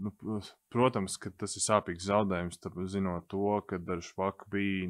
Nu, pr- protams, ka tas ir sāpīgs zaudējums. Tāpēc, zinot to, ka Dažs-Faka bija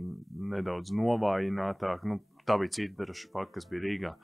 nedaudz novājinātāk, nu, tā bija cita Dažs-Faka, kas bija Rīgā.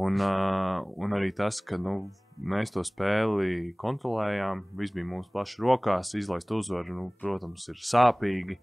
Un, uh, un arī tas, ka nu, mēs to spēli kontrolējām, viss bija mūsu pašu rokās, izlaist uzvaru, nu, protams, ir sāpīgi.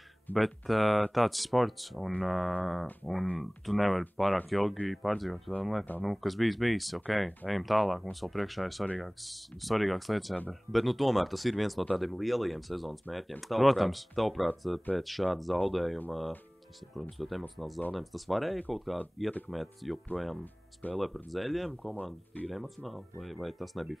Bet uh, tāds ir sports, un, uh, un tu nevari pārāk ilgi pārdzīvot tādām lietām. Nu, kas bijis, bijis, ok, ejam tālāk. Mums vēl priekšā ir svarīgākas, svarīgākas lietas jādara. Bet nu, tomēr tas ir viens no tādiem lielajiem sezonas mērķiem. Protams. Tavuprāt, pēc šāda zaudējuma, tas ir, protams, ļoti emocionāls zaudējums, tas varēja kaut kā ietekmēt, joprojām spēlē pret zeļiem, komandu tīri emocionāli, vai, vai tas nebija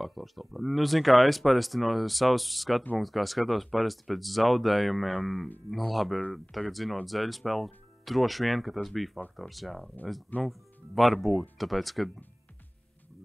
faktors? Tavuprāt? Nu, zin, kā, es parasti no savas skatu punkta, skatos, pēc zaudējumiem, nu, labi, tagad zinot zeļu spēli, droši vien, tas bija faktors. Jā, es, nu, varbūt, tāpēc, ka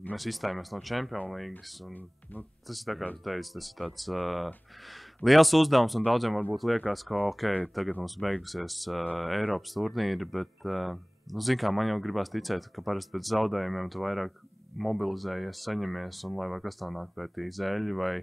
mēs izstājāmies no Champions League. Un, nu, tas ir tā kā tu teici, tas ir tāds. Uh, Liels uzdevums, un daudziem varbūt liekas, ka ok, tagad mums beigusies uh, Eiropas turnīri, bet, uh, nu, zin, kā man jau gribās ticēt, ka parasti pēc zaudējumiem tu vairāk mobilizējies, saņemies, un lai kas tā nāk pretī zeļi vai,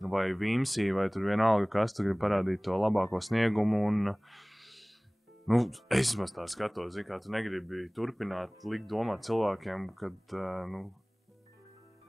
vai vīmsī, vai tur vienalga, kas tu gribi parādīt to labāko sniegumu. Un, nu, es maz tā skatos, zin, kā tu negribi turpināt likt domāt cilvēkiem, kad, uh, nu,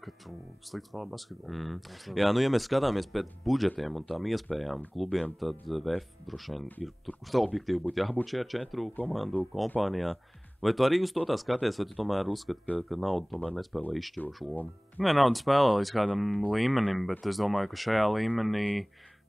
ka tu slikti spēlē basketbolu. Mm. Jā, nu, ja mēs skatāmies pēc budžetiem un tām iespējām klubiem, tad VF droši vien ir tur, kur tā objektīvi būtu jābūt šajā četru komandu kompānijā. Vai tu arī uz to tā skaties, vai tu tomēr uzskati, ka, ka nauda tomēr nespēlē izšķirošu lomu? Nē, nauda spēlē līdz kādam līmenim, bet es domāju, ka šajā līmenī,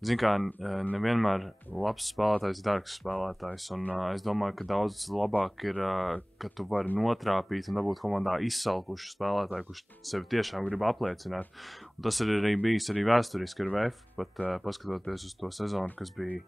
zināmā kā, nevienmēr labs spēlētājs ir dārgs spēlētājs. Un, uh, es domāju, ka daudz labāk ir, uh, ka tu vari notrāpīt un dabūt komandā izsalkušu spēlētāju, kurš sevi tiešām grib apliecināt. Un tas ir arī bijis arī vēsturiski ar VF, pat uh, paskatoties uz to sezonu, kas bija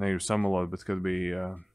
negribu samalot, bet kad bija. Uh,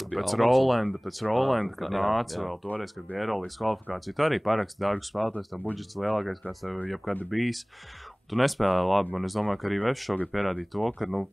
Pēc Rolanda, pēc Rolanda, tā, kad nāca jā. vēl toreiz, kad bija Eirolandes kvalifikācija, tu arī paraksti dārgus spēlētājus, tā budžets lielākais, kāds tev jebkad bijis. Tu nespēlēji labi, un es domāju, ka arī Vēfs šogad pierādīja to, ka nu,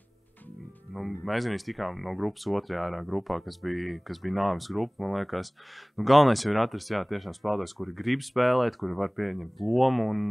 nu, mēs gan tikām no grupas otrajā ārā grupā, kas bija, kas bija nāves grupa. Man liekas, nu, galvenais jau ir atrast jā, tiešām spēlētājus, kuri grib spēlēt, kuri var pieņemt lomu un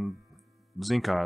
zina, kā.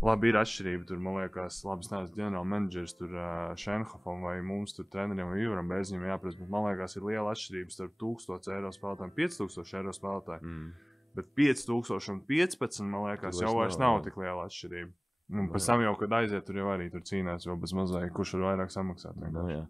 Labi, ir atšķirība. Tur, man liekas, labi, es neesmu ģenerālmenedžers, tur uh, Šenhofam vai mums, tur treneriem vai Juram Bēziņam jāprasa. Bet man liekas, ir liela atšķirība starp 1000 eiro spēlētāju un 5000 eiro spēlētāju. Mm. Bet 5000 un 15, man liekas, jau vairs nav, nav tik liela atšķirība. Nu, pēc tam jau, kad aiziet, tur jau arī tur cīnās, jau bez mazliet, kurš var vairāk samaksāt. Nu, jā.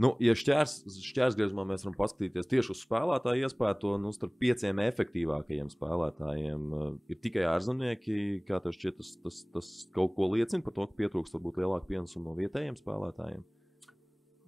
nu, ja šķērs, šķērsgriezumā mēs varam paskatīties tieši uz spēlētāju iespēju, to nu, starp pieciem efektīvākajiem spēlētājiem uh, ir tikai ārzemnieki. Kā tev šķiet, tas, tas, tas kaut ko liecina par to, ka pietrūkst varbūt lielāka pienesuma no vietējiem spēlētājiem?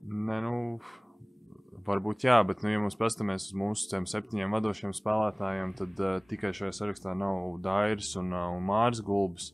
Nē, nu, varbūt jā, bet, nu, ja mēs paskatāmies uz mūsu septiņiem vadošiem spēlētājiem, tad uh, tikai šajā sarakstā nav Dairis un, uh, un Mārs Gulbis.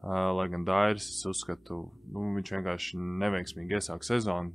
Uh, lai gan Dairis, es uzskatu, nu, viņš vienkārši neveiksmīgi iesāk sezonu.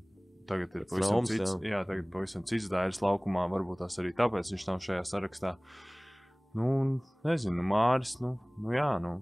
Tagad ir Pēc pavisam traumas, cits. jā. Jā, tagad pavisam cits Dairis laukumā. Varbūt tas arī tāpēc viņš nav šajā sarakstā. Nu, nezinu, Māris, nu, nu jā, nu.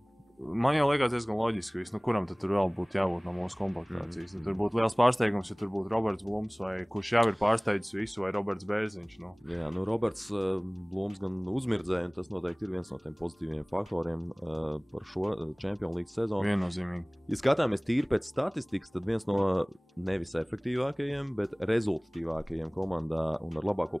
Man jau liekas diezgan loģiski, nu, kuram tur vēl būtu jābūt no mūsu komplektācijas. Mm. Tur būtu liels pārsteigums, ja tur būtu Roberts Blūms, vai kurš jau ir pārsteidzis visu, vai Roberts Bērziņš. Nu. Jā, nu Roberts uh, Blūms gan uzmirdzēja, un tas noteikti ir viens no tiem pozitīviem faktoriem uh, par šo Champions League sezonu. Viennozīmīgi. Ja skatāmies tīri pēc statistikas, tad viens no nevis efektīvākajiem, bet rezultatīvākajiem komandā un ar labāko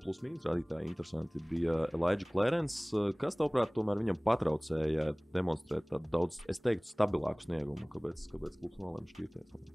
plus-mínus rādītāju interesanti bija Elijah Clarence. Kas, tavuprāt, tomēr viņam patraucēja demonstrēt tādu daudz daudz, es teiktu, stabilāku sniegumu, kāpēc, kāpēc klubs nolēma šķirties.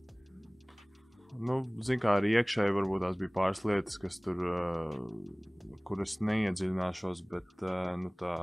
Nu, Ziniet, kā arī iekšēji varbūt tās bija pāris lietas, kas tur, uh, kuras neiedziļināšos, bet uh, nu, tā,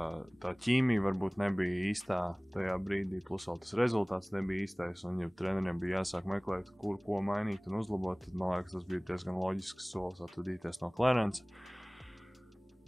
tā ķīmija varbūt nebija īstā tajā brīdī. Plus vēl tas rezultāts nebija īstais. Un, ja treneriem bija jāsāk meklēt, kur ko mainīt un uzlabot, tad man liekas, tas bija diezgan loģisks solis atvadīties no Clarence.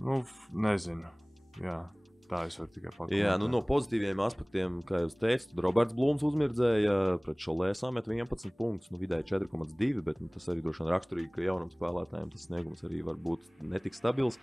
Nu, nezinu. Jā, Tā es varu tikai pateikt. Jā, nu, no pozitīviem aspektiem, kā jau teicu, tad Roberts Blūms uzmirdzēja pret šo lēsā met 11 punktus, nu, vidēji 4,2, bet nu, tas arī droši vien raksturīgi, ka jaunam spēlētājam tas sniegums arī var būt netik stabils.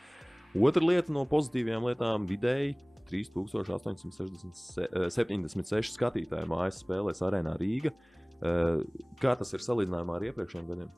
Otra lieta no pozitīvām lietām - vidēji 3876 skatītāji mājas spēlēs arēnā Rīga. Eh, kā tas ir salīdzinājumā ar iepriekšējiem gadiem?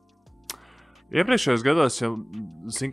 Iepriekšējos gados, jau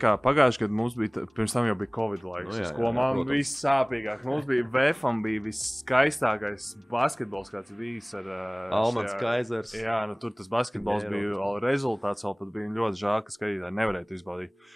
kā, pagājušajā gadā mums bija, pirms tam jau bija Covid laiks, nu, jā, ko man bija vissāpīgāk. Mums bija VFM, bija viskaistākais basketbols, kāds bijis ar uh, Almans Kaisers. Jā, nu, tur tas basketbols Nē, bija rezultāts, vēl pat bija ļoti žēl, ka skatītāji nevarēja izbaudīt.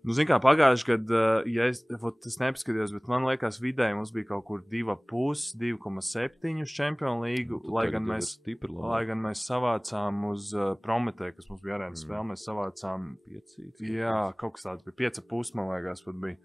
Nu, Zinām, kā pagājušajā gadā, ja es, es nepaskatījos, bet man liekas, vidēji mums bija kaut kur 2,5, 2,7 uz Champions League. Nu, lai, gan mēs, stipri, lai gan mēs savācām uz uh, Prometēju, kas mums bija arēnas mm. spēle, mēs savācām 5. Jā, kaut kas tāds bija 5,5 man liekas, pat bija.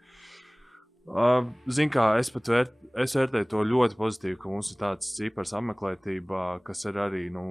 Uh, Ziniet, kā es pat vērt, es vērtēju to ļoti pozitīvi, ka mums ir tāds cipars apmeklētībā, kas ir arī nu,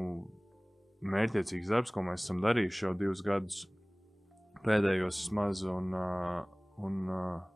mērķiecīgs darbs, ko mēs esam darījuši jau divus gadus pēdējos vismaz, un, un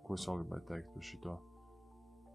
ko es vēl gribēju teikt par šo?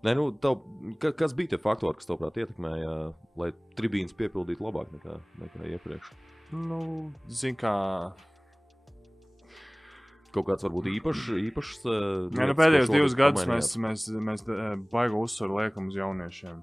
Nē, nu, tev, kas bija tie faktori, kas tavuprāt ietekmēja, lai tribīnas piepildītu labāk nekā, nekā iepriekš? Nu, zin kā. Kaut kāds varbūt īpašs. īpašs Nē, nu, pēdējos divus gadus mēs, mēs, mēs baigu uzsvaru liekam uz jauniešiem.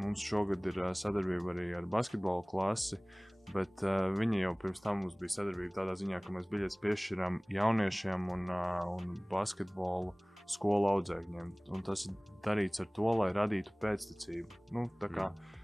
Mums šogad ir sadarbība arī ar basketbalu klasi. Uh, Bet uh, viņi jau pirms tam mums bija sadarbība tādā ziņā, ka mēs biļetes piešķirām jauniešiem un, uh, un basketbolu skolu audzēkņiem. Un tas ir darīts ar to, lai radītu pēctecību. Nu, kā, mm.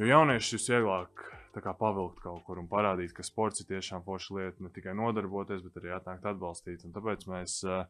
jo jaunieši ir vieglāk kā, pavilkt kaut kur un parādīt, ka sports ir tiešām forša lieta, ne tikai nodarboties, bet arī atnākt atbalstīt. Un tāpēc mēs uh,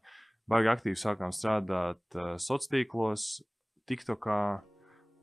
baigi aktīvi sākām strādāt uh, sociālos tīklos, TikTokā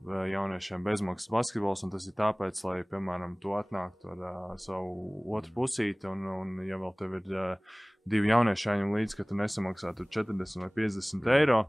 jauniešiem bezmaksas basketbols. Tas ir tāpēc, lai, piemēram, tu atnāktu ar uh, savu otru pusīti, un, un ja vēl tev ir uh, divi jaunieši jāņem līdzi, ka tu nesamaksā 40 vai 50 eiro.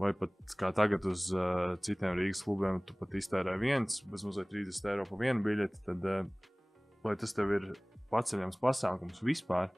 Vai pat kā tagad uz uh, citiem Rīgas klubiem, tu pat iztērē viens, bezmazliet 30 eiro par vienu biļeti, tad, uh, lai tas tev ir paceļams pasākums vispār,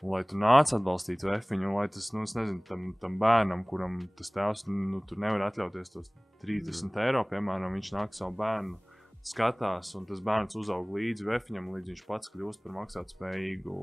Un, lai tu nāc atbalstīt vefiņu, un lai tas, nu, nezinu, tam, tam bērnam, kuram tas tēvs, nu, tur nevar atļauties tos 30 mm. eiro, piemēram, viņš nāk savu bērnu, skatās, un tas bērns uzaug līdzi vefiņam, līdz viņš pats kļūst par maksātspējīgu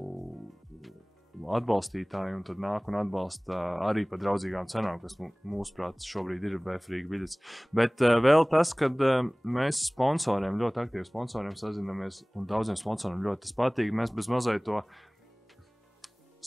atbalstītāju, un tad nāk un atbalsta arī par draudzīgām cenām, kas mūsuprāt šobrīd ir BFRīga biļets. Bet uh, vēl tas, ka uh, mēs sponsoriem, ļoti aktīvi sponsoriem sazināmies, un daudziem sponsoriem ļoti tas patīk. Mēs bez mazliet to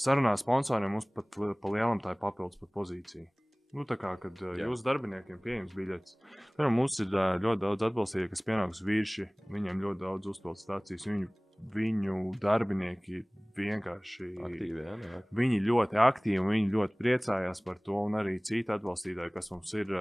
sarunā sponsoriem mums pat pa lielam tā ir papildus pat pozīcija. Nu, tā kā kad Jā. jūsu darbiniekiem ir pieejams biļets. Piemēram, mums ir ļoti daudz atbalstītāju, kas pienāks vīrši. Viņiem ļoti daudz uzpildes stācijas. Viņu, viņu darbinieki vienkārši aktīvi. Jā, jā. Viņi ļoti aktīvi, viņi ļoti priecājās par to. Un arī citi atbalstītāji, kas mums ir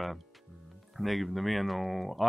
negribu nevienu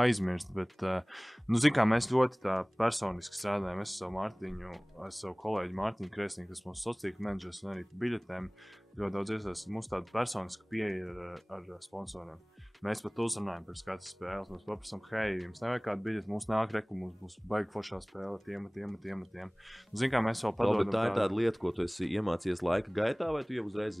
aizmirst, bet, uh, nu, zin, kā mēs ļoti personiski strādājam. Es savu Mārtiņu, es savu kolēģi Mārtiņu Kresniņu, kas mums sociālais menedžers un arī biļetēm ļoti daudz iesaistās. Mums tāda personiska pieeja ar, ar sponsoriem. Mēs pat uzrunājam pirms katras spēles. Mēs paprasām, hei, jums nevajag kādu biļeti, mums nāk reku, mums būs baigi foršā spēle, tiem, tiem, tiem, tiem. Nu, Zinām, kā mēs vēl padomājam. Tā ir tāda lieta, ko tu esi iemācījies laika gaitā, vai tu jau uzreiz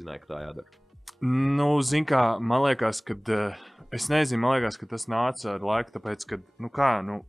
zināji, ka tā jādara? Nu, zin kā, man liekas, ka uh, es nezinu, man liekas, ka tas nāca ar laiku, tāpēc, ka, nu, kā, nu,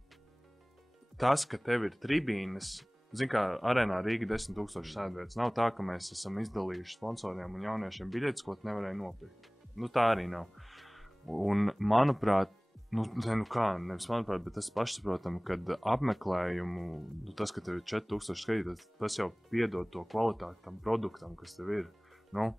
tas, ka tev ir tribīnes, zin kā, arēnā Rīga 10 tūkstoši sēdvietas, nav tā, ka mēs esam izdalījuši sponsoriem un jauniešiem biļetes, ko tu nevarēji nopirkt. Nu, tā arī nav. Un, manuprāt, Nu, ne, nu kā, nevis manuprāt, bet tas pašsaprotami, ka apmeklējumu, nu, tas, ka tev ir 4000 skatītāji, tas jau piedod to kvalitāti tam produktam, kas tev ir. Nu,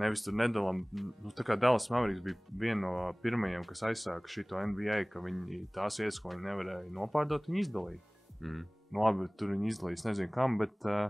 nevis tur nedalām, nu, tā kā Dallas Mavericks bija viena no pirmajiem, kas aizsāka šo NBA, ka viņi tās vietas, ko viņi nevarēja nopārdot, viņi izdalīja. Mm. Nu, labi, tur viņi izdalīja, nezinu kam, bet uh,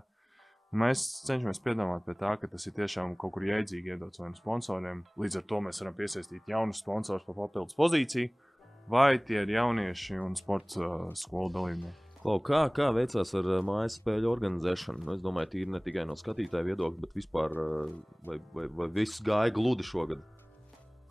mēs cenšamies piedomāt pie tā, ka tas ir tiešām kaut kur jēdzīgi iedots vai nu sponsoriem. Līdz ar to mēs varam piesaistīt jaunus sponsorus par papildus pozīciju vai tie ir jaunieši un sporta uh, skolu dalībnieki. Klau, kā, kā veicās ar uh, mājas spēļu organizēšanu? Nu, es domāju, tīri ne tikai no skatītāja viedokļa, bet vispār uh, vai, vai, vai viss gāja gludi šogad?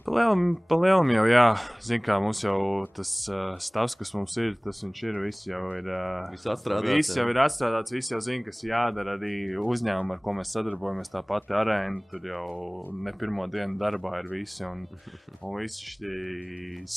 Palielam jau, jā, zin kā mums jau tas uh, stāsts, kas mums ir, tas viņš ir, viss jau ir. Uh, viss atstrādāts. Viss jau ir atstrādāts, viss jau zina, kas jādara arī uzņēmumi, ar ko mēs sadarbojamies. Tā pati arēna, tur jau ne pirmo dienu darbā ir visi, un, un visi šie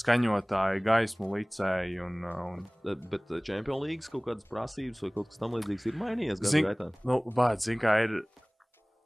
skaņotāji, gaismu licēji. Un, un... Bet Champions League kaut kādas prasības vai kaut kas tamlīdzīgs ir mainījies gadu zin, gaitā? Nu, vārds, zin kā ir,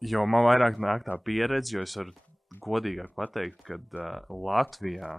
jo man vairāk nāk tā pieredze, jo es varu godīgāk pateikt, ka uh, Latvijā,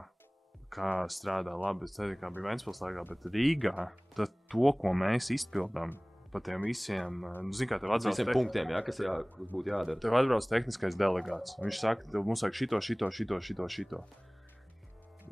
kā strādā labi, es nezinu, kā bija Vēnspils laikā, bet Rīgā, tad to, ko mēs izpildām, pa tiem visiem, nu, zin, kā tev atbrauc. Visiem te... punktiem, jā, kas, jā, kas būtu jādara. Tev atbrauc tehniskais delegāts. Viņš saka, tev mums vajag šito, šito, šito, šito, šito.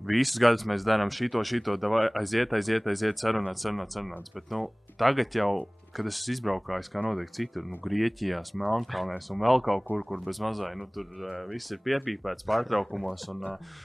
Visus gadus mēs darām šito, šito, aiziet, aiziet, aiziet, sarunāt, sarunāt, sarunāt. Bet nu, tagad jau kad es izbraukāju, kā notiek citur, nu, Grieķijā, Melnkalnēs un vēl kaut kur, kur bez mazai, nu, tur uh, viss ir piepīpēts pārtraukumos. Un, uh,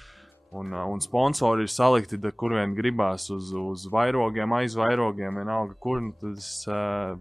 Un, uh, un sponsori ir salikti, da, kur vien gribās, uz, uz vairogiem, aiz vairogiem, vienalga, kur. Nu, tas, uh,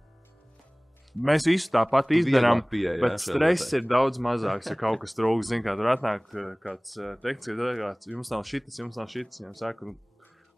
mēs visu tāpat izdarām, pieeja, bet stress ir daudz mazāks. Ja kaut kas trūks, zina, kā tur atnāk kāds teiks, ka jums nav šis, jums nav šis. Viņam saka,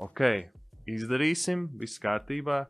ok, izdarīsim, viss kārtībā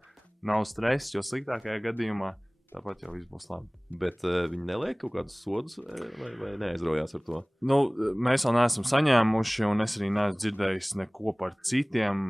nav stress, jo sliktākajā gadījumā tāpat jau viss būs labi. Bet uh, viņi neliek kaut kādus sodus vai, vai neaizraujās ar to? Nu, mēs vēl neesam saņēmuši, un es arī neesmu dzirdējis neko par citiem.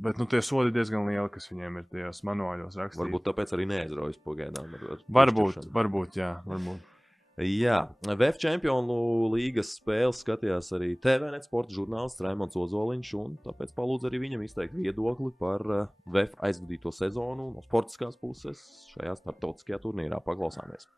Bet nu, tie sodi diezgan lieli, kas viņiem ir tajos manuāļos rakstīti. Varbūt tāpēc arī neaizraujas pagaidām. Ar, ar varbūt, varbūt, jā. Varbūt. Jā, VF čempionu līgas spēles skatījās arī TVNet sporta žurnālists Raimons Ozoliņš, un tāpēc palūdzu arī viņam izteikt viedokli par eh, VF aizvadīto sezonu no sportiskās puses šajā starptautiskajā turnīrā. Paklausāmies!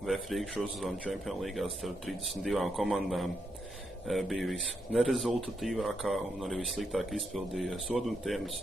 VF Rīgas šosezonu čempionu līgā starp 32 komandām eh, bija visnerezultatīvākā un arī vissliktāk izpildīja sodumtienas.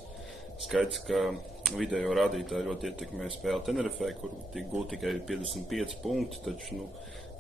Skaidrs, ka video rādītāji ļoti ietekmē spēli Tenerifē, kur tika gūti tikai 55 punkti, taču nu,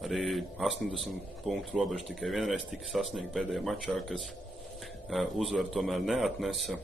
arī 80 punktu robeža tikai vienreiz tika sasniegta pēdējā mačā, kas uh, uzvaru tomēr neatnesa.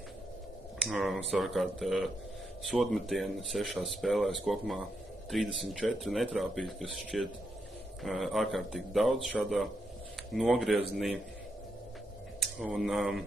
Uh, savukārt uh, sodmetieni sešās spēlēs kopumā 34 netrāpīt, kas šķiet uh, ārkārtīgi daudz šādā nogriezienī. Un, um,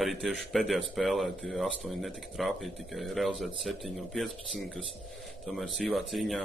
arī tieši pēdējā spēlē tie astoņi netika trāpīti, tikai realizēti 7 no 15, kas tomēr sīvā cīņā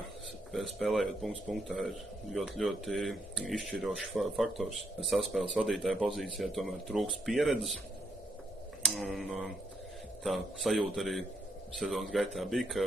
spēlējot punkts punktā ir ļoti, ļoti izšķirošs faktors. Saspēles vadītāja pozīcijā tomēr trūks pieredzes. Un, um, tā sajūta arī sezonas gaitā bija, ka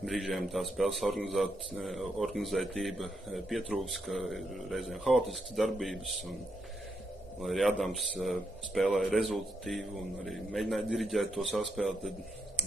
brīžiem tā spēles organizētība pietrūks, ka ir reizēm haotiskas darbības. Un, lai arī Adams uh, spēlēja rezultatīvi un arī mēģināja diriģēt to saspēli, tad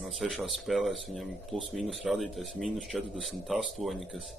no sešās spēlēs viņam plus-minus rādītais ir minus 48, kas,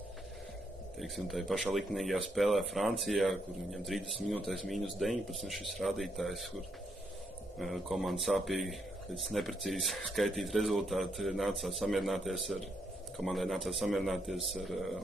teiksim, tā pašā liktenīgajā spēlē Francijā, kur viņam 30 minūtēs minus 19 šis rādītājs, kur uh, komanda sāpīgi pēc neprecīzi skaitīt rezultātu nācās samierināties ar, komandai nācās samierināties ar uh,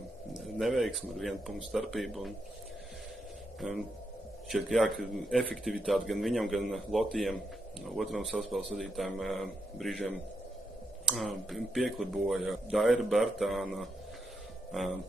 neveiksmu, ar vienu punktu starpību. Un, un Šķiet, ka, jā, ka efektivitāte gan viņam, gan Lotijam, otram saspēles vadītājiem, brīžiem piekliboja Daira Bertāna.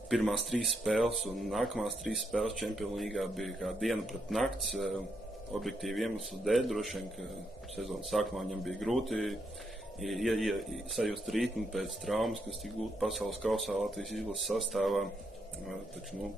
Pirmās trīs spēles un nākamās trīs spēles Champions League bija kā diena pret nakts. Objektīvi iemeslu dēļ, droši vien, ka sezonas sākumā viņam bija grūti ie, ie, sajust ritmu pēc traumas, kas tika gūta pasaules kausā Latvijas izlases sastāvā. Taču, nu,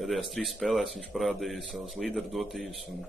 pēdējās trīs spēlēs viņš parādīja savas līderdotības un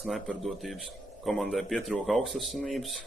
snaiperdotības. Komandai pietrūka augstasinības,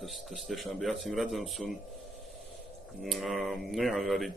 tas, tas tiešām bija acīm redzams. Un, um, nu jā, arī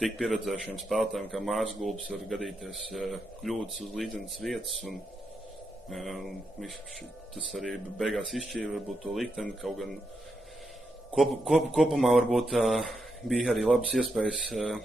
tik pieredzējušiem spēlētājiem, kā Mārcis Gulbs, var gadīties uh, kļūdas uz līdzenas vietas. Un, uh, viņš, tas arī beigās izšķīra to likteni, kaut gan kop, kop, kopumā varbūt uh, bija arī labas iespējas uh,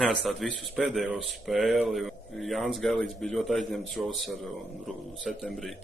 neatstāt visus pēdējos spēli. Jānis Gailīts bija ļoti aizņemts šovasar un septembrī.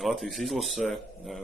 Latvijas izlasē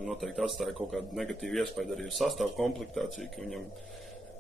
noteikti atstāja kaut kādu negatīvu iespēju arī ar sastāvu komplektāciju, ka viņam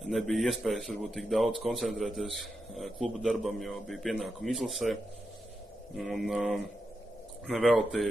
nebija iespējas varbūt tik daudz koncentrēties kluba darbam, jo bija pienākumi izlasē. Un nevelti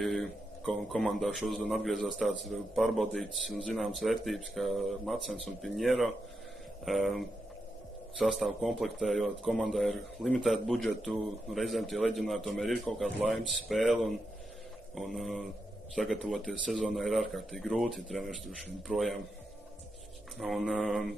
komandā šodien atgriezās tāds pārbaudīts un zināms vērtības kā Macens un Piņero sastāvu komplektējot, komandai ir limitēta budžetu, reizēm tie leģionāri tomēr ir kaut kāda laimes spēle, un, un uh, sagatavoties sezonai ir ārkārtīgi grūti, treneris droši vien projām. Un, uh,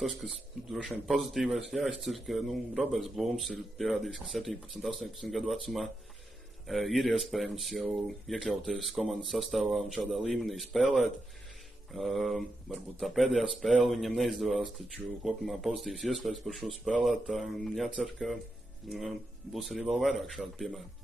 tas, kas droši vien pozitīvais jāizcer, ka nu, Roberts Blūms ir pierādījis, ka 17, 18 gadu vecumā uh, ir iespējams jau iekļauties komandas sastāvā un šādā līmenī spēlēt. Uh, Uh, varbūt tā pēdējā spēle viņam neizdevās, taču kopumā pozitīvas iespējas par šo spēlētāju. Jācer, ka uh, būs arī vēl vairāk šādu piemēru.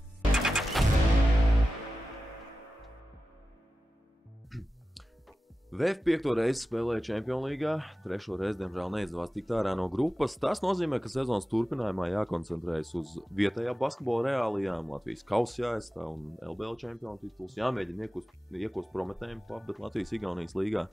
VF piekto reizi spēlēja Champions League, trešo reizi, diemžēl, neizdevās tikt ārā no grupas. Tas nozīmē, ka sezonas turpinājumā jākoncentrējas uz vietējā basketbola reālijām. Latvijas kausa jāaizstāv un LBL čempionu tituls jāmēģina iekust, iekust prometējumu, bet Latvijas-Igaunijas līgā.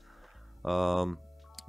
Um,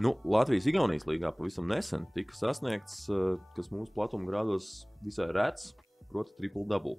nu, Latvijas-Igaunijas līgā pavisam nesen tika sasniegts, uh, kas mūsu platuma grādos visai rets, proti, triple double.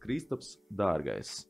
Kristaps Dārgais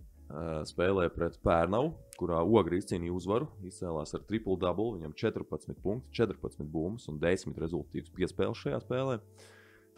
spēlē pret Pērnavu, kurā Ogra izcīnīja uzvaru. Izcēlās ar triple double, viņam 14 punktus, 14 bumbas un 10 rezultātus piespēles šajā spēlē.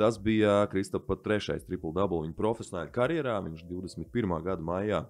Tas bija Kristapa trešais triple double viņa profesionālajā karjerā. Viņš 21. gada maijā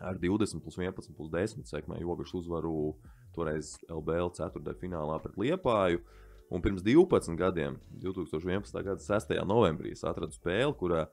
ar 20 plus 11 plus 10 sekmēja Ogras uzvaru toreiz LBL 4. finālā pret Liepāju. Un pirms 12 gadiem, 2011. gada 6. novembrī, es atradu spēli, kurā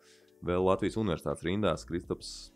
vēl Latvijas Universitātes rindās Kristaps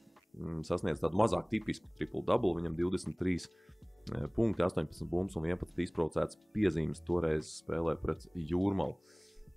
sasniedz tādu mazāk tipisku triple double. Viņam 23 eh, punkti, 18 bumbas un 11 izbraucētas piezīmes toreiz spēlē pret Jūrmalu.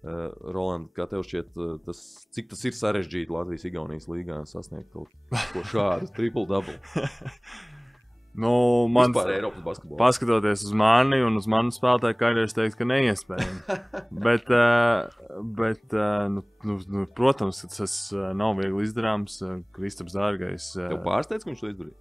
Uh, Roland, kā tev šķiet, uh, tas, cik tas ir sarežģīti Latvijas-Igaunijas līgā sasniegt kaut ko šādu triple double? Nu, man paskatoties uz mani un uz manu spēlētāju karjeru, es teiktu, ka neiespējami. bet, uh, bet uh, nu, nu, nu, protams, tas uh, nav viegli izdarāms. Kristaps Dārgais. Tev pārsteidz, ka viņš to izdarīja?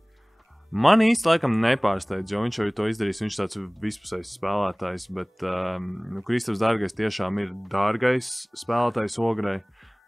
Man īsti laikam nepārsteidz, jo viņš jau to izdarījis. Viņš ir tāds vispusējs spēlētājs, bet nu, Kristaps Dārgais tiešām ir dārgais spēlētājs ogrei.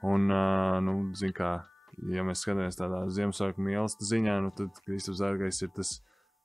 Un, nu, zin kā, ja mēs skatāmies tādā Ziemassvētku mīlestības ziņā, nu, tad Kristaps Dārgais ir tas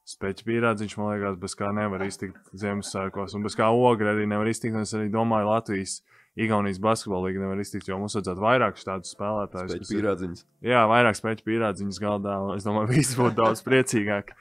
Spēļu pierādziņš, man liekas, bez kā nevar iztikt Ziemassvētkos, un bez kā ogre arī nevar iztikt. Es arī domāju, Latvijas, Igaunijas basketbola līnija nevar iztikt, jo mums vajadzētu vairāk šādus spēlētājus. Spēļu pierādziņus. Jā, vairāk spēļu pierādziņus galdā. Es domāju, visi būtu daudz priecīgāki.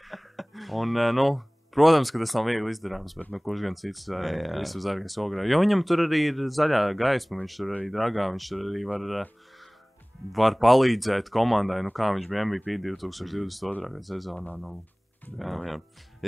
Un, eh, nu, protams, ka tas nav viegli izdarāms, bet nu, kurš gan cits visu zārgais ogrē. Jo viņam tur arī ir zaļā gaisma, viņš tur arī dragā, viņš tur arī var. Var palīdzēt komandai, nu kā viņš bija MVP 2022. sezonā. Nu, Jā, jā.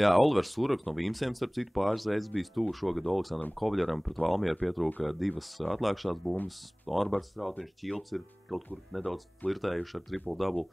jā Olivers Suraks no Vīmsiem, starp citu, pāris reizes bija stūri. Šogad Aleksandram Kovļaram pret Valmieru pietrūka divas atlēkšās bumbas. Norberts Strautiņš Čilps ir kaut kur nedaudz flirtējuši ar triple double.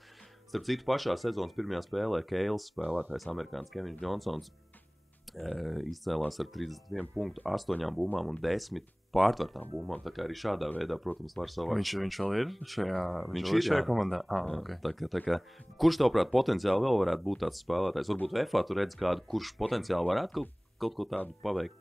Starp citu, pašā sezonas pirmajā spēlē Keils spēlētājs amerikānis Kevins Džonsons e, izcēlās ar 31 punktu, 8 bumbām un 10 pārtvērtām bumbām. Tā kā arī šādā veidā, protams, var savākt. Viņš, viņš vēl ir šajā, viņš viņš ir šajā jā. komandā. Ah, Jā, okay. tā, kā, tā kā, kurš, tavuprāt, potenciāli vēl varētu būt tāds spēlētājs? Varbūt VFā tur redz kādu, kurš potenciāli varētu kaut, kaut ko tādu paveikt.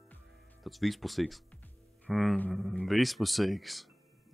Tāds vispusīgs. Mm, vispusīgs.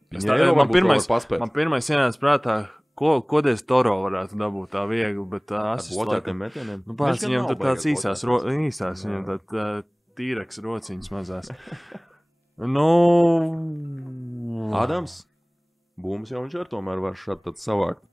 Es tā, jau man, pirmais, man pirmais ienāca prātā, ko, ko Dievs Toro varētu dabūt tā viegli, bet asists bloķētiem laikam- metieniem. Nu, gan viņam tur tāds īsās, ro, īsās viņam Jā. tāds tīreks rociņas mazās. nu, Ādams. Būms jau viņš ar tomēr var šādi savākt.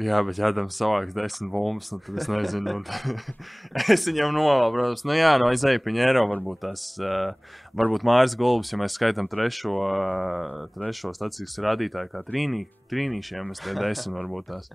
Jā, bet ja Adams savāks desmit bumbas, nu, tad es nezinu. un es viņam novēlu, protams, nu jā, no aizēja Piņēro varbūt tas, uh, varbūt Māris Gulbis, ja mēs skaitām trešo, uh, trešo statistikas rādītāju kā trīnī, trīnīšiem, es te desmit varbūt tās.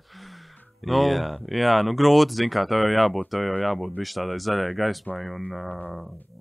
Nu, jā. Jā. jā, nu grūti, zin kā, tev jau jābūt, tev jau jābūt bišķi tādai zaļai gaismai un uh,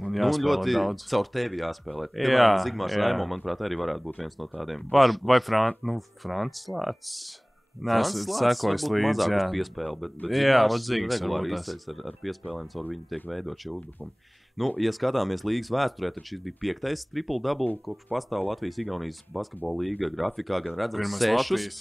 Un Nu, jāspēlē ļoti daudz. caur tevi jāspēlē. Jā, Piemēram, Zigmārs jā. Raimo, manuprāt, arī varētu būt viens no tādiem. Var, vai Fran nu, Frants Lācis? Nē, es sekoju līdzi. Jā. uz piespēli, bet, bet Jā, Zigmārs regulāri izceļas ar, ar piespēlēm, caur viņu tiek veidot šie uzbrukumi. Nu, ja skatāmies līgas vēsturē, tad šis bija piektais triple double, kopš pastāv Latvijas-Igaunijas basketbola līga grafikā, gan redzams, sešus.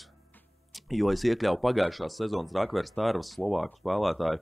Jo es iekļauju pagājušās sezonas Rakveres Tārvas Slovāku spēlētāju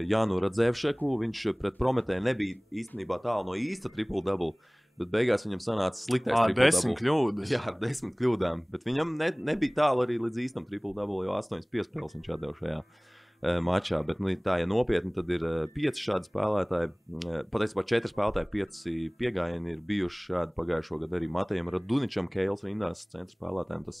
Jānu Radzēvšeku. Viņš pret Prometēju nebija īstenībā tālu no īsta triple double, bet beigās viņam sanāca Ā, triple desmit kļūdas. Jā, ar desmit kļūdām, bet viņam ne, nebija tālu arī līdz īstam triple double, jo astoņas piespēles viņš atdeva šajā uh, mačā. Bet, nu, tā, ja nopietni, tad ir uh, pieci šādi spēlētāji. Uh, patiesībā četri spēlētāji, pieci piegājieni ir bijuši šādi pagājušo gadu arī Matejam Raduničam, Keils Rindās, centra spēlētājiem tas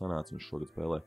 sanāca. Viņš šogad spēlē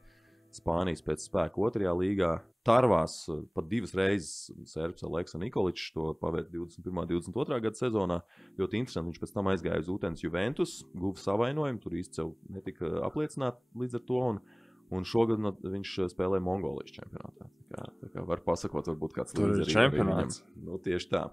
Spānijas pēc spēka otrajā līgā. Tarvās uh, pat divas reizes Serbs Aleksa Nikoličs to paveica 21. un 22. gada sezonā. Ļoti interesanti. Viņš pēc tam aizgāja uz Utens Juventus, guva savainojumu, tur īsti sev netika apliecināts līdz ar to. Un, un šogad no, viņš uh, spēlē Mongolijas čempionātā. Tā kā, tā kā var pasakot, varbūt kāds Tur ir čempionāts. Nu, tieši tā.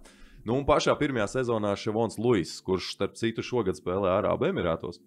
Nu, un pašā pirmajā sezonā Ševons Luis, kurš starp citu šogad spēlē Arābu Emirātos.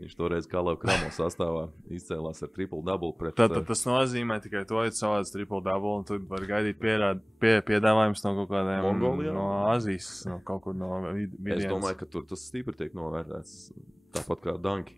Viņš toreiz Kalnu Kramo sastāvā izcēlās ar triple double pret Tad, tad tas nozīmē tikai to, ka savāds triple double, un tu vari gaidīt pierād, pie, piedāvājumus no kaut kādiem Mongolijā? no Azijas, no kaut kur no vid- Es vidienes. domāju, ka tur tas stipri tiek novērtēts. Tāpat kā Danki.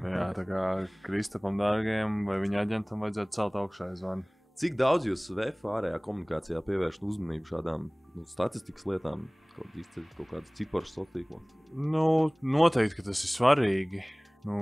Jā, tā kā Kristapam Dārgajam vai viņa aģentam vajadzētu celt augšā zvanu. Cik daudz jūs VF ārējā komunikācijā pievēršat uzmanību šādām nu, statistikas lietām, kaut, izceļ, kaut kādas ciparu sociālos tīklos? Nu, noteikti, ka tas ir svarīgi. Nu,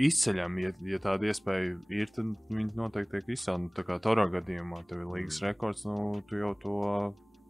izceļam, ja, ja tāda iespēja ir, tad viņi noteikti tiek izcelti. Nu, tā kā Toro gadījumā tev ir līgas rekords, nu, tu jau to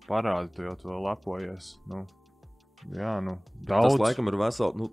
parādi, tu jau to lepojies. Nu, jā, nu, daudz. Tas laikam ir vesels. Nu,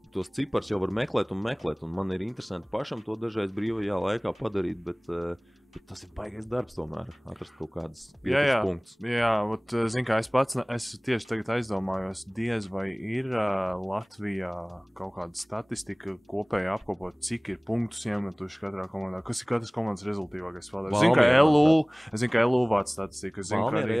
tos ciparus jau var meklēt un meklēt. Un man ir interesanti pašam to dažreiz brīvajā laikā padarīt. Bet, uh, bet tas ir baigais darbs tomēr. Atrast kaut kādus Jā, jā. punktus. Jā, ot, zin, kā es pats es tieši tagad aizdomājos, diez vai ir uh, Latvijā kaut kāda statistika kopēji apkopot, cik ir punktus iemetuši katrā komandā. Kas ir katras komandas rezultātīvākais spēlētājs? Zinu, ka LU, es zinu, ka LU vāc statistika. Zinu, ka arī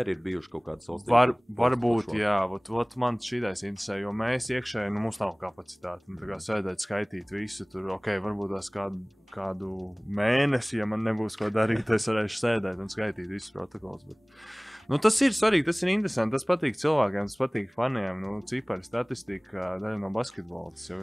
arī ir bijuši kaut kādas sociālas Var, varbūt, jā, ot, ot, man šīs interesē, jo mēs iekšēji, nu, mums nav kapacitāte. Nu, tā kā sēdēt, skaitīt visu, tur, ok, varbūt tās kādu, kādu mēnesi, ja man nebūs ko darīt, es varēšu sēdēt un skaitīt visus protokolus. Bet... Nu, tas ir svarīgi, tas ir interesanti. Tas patīk cilvēkiem, tas patīk faniem. Nu, cipari, statistika, daļa no basketbola. Jau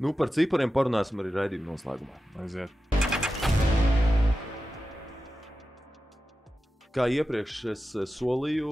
Nu, par cipariem parunāsim arī raidījuma noslēgumā. aiziet. Kā iepriekš es eh, solīju,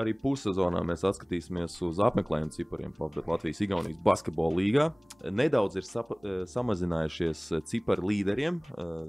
arī pussezonā mēs atskatīsimies uz apmeklējumu cipariem Latvijas-Igaunijas basketbola līgā. Nedaudz ir sapa, eh, samazinājušies eh, cipari līderiem.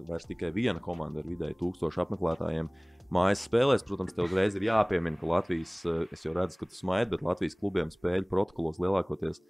Vairs tikai viena komanda ar vidēji tūkstošu apmeklētājiem. Mājas spēlēs, protams, te uzreiz ir jāpiemina, ka Latvijas, es jau redzu, ka tu smaidi, bet Latvijas klubiem spēļu protokolos lielākoties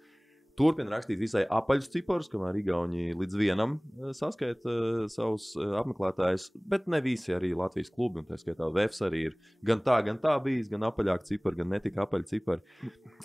Turpina rakstīt visai apaļus ciparus, kamēr Igauni līdz vienam eh, saskaita uh, savus uh, apmeklētājus, bet ne visi arī Latvijas klubi, un tā skaitā VFS arī ir gan tā, gan tā bijis, gan apaļāk cipari, gan netika apaļi cipari.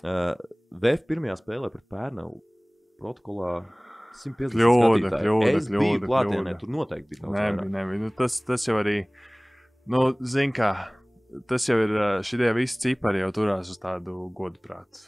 Uh, VF pirmajā spēlē pret Pērnavu protokolā 150 Kļūda, kļūda, es biju kļūda, klātienē, kļūda. tur noteikti bija Nē, vairāk. nē, nu, tas, tas jau arī, nu, zin kā, tas jau ir, šie visi cipari jau turās uz tādu godprātu.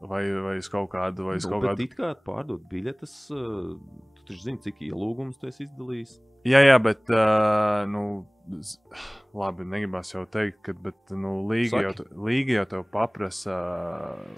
Vai, vai uz kaut kādu, vai uz Nu, kaut kādu. it kā pārdot biļetes, tu taču zini, cik ielūgumus tu esi izdarījis. Jā, jā, bet, uh, nu, labi, negribas jau teikt, ka, bet, nu, līga jau, līga jau tev paprasa,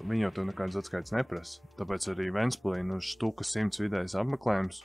viņi jau tev nekādas atskaites neprasa. Tāpēc arī Ventspilī, nu, štuka simts vidējais apmeklējums.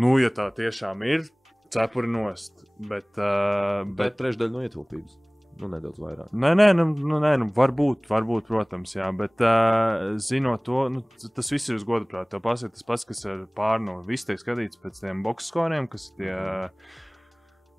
Nu, ja tā tiešām ir, cepuri nost, bet, uh, Bet bet trešdaļa no ietilpības. Nu, nedaudz vairāk. Nē, nē, nu, nu, nē nu, varbūt, varbūt, protams, jā, bet uh, zinot to, nu, tas viss ir uz godu prāta. Tev pasaka tas pats, kas ir pārno. Viss tiek skatīts pēc tiem boxu skoriem, kas ir tie,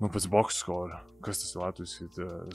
nu, pēc boxu skora. Kas tas ir Latvijas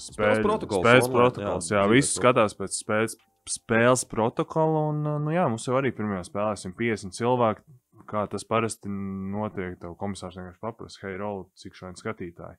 spēles protokols Spēles protokols, jā, jā, viss skatās pēc spēles, spēles protokola, un, nu, jā, mums jau arī pirmajā spēlē 150 cilvēki. Kā tas parasti notiek, tev komisārs vienkārši paprasa, hei, roli, cik šodien skatītāji.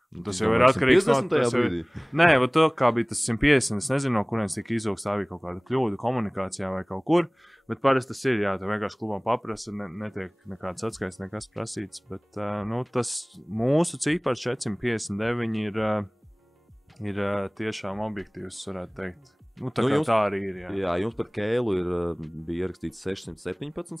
Un Tas jau ir atkarīgs no tā, jau ir- Nē, to, kā bija tas 150, es nezinu, no kurienes tika izvilkts. Tā bija kaut kāda kļūda komunikācijā vai kaut kur. Bet parasti tas ir, jā, tev vienkārši klubā paprasta, ne, netiek nekāds atskaits, nekas prasīts. Bet uh, nu, tas mūsu cipars 459 ir, uh, ir uh, tiešām objektīvs, varētu teikt. Nu, tā, Nu, jums- tā arī ir. Jā. Jā, jums par Kēlu ir, uh, bija ierakstīts 617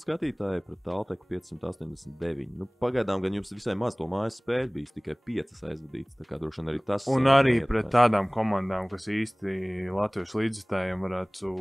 skatītāji, pret Alteku 589. Nu, pagaidām gan jums visai maz to mājas spēļu bijis, tikai 5 aizvadītas. Tā kā droši vien arī tas. Un uh, arī neietekmē. pret tādām komandām, kas īsti Latvijas līdzekļiem varētu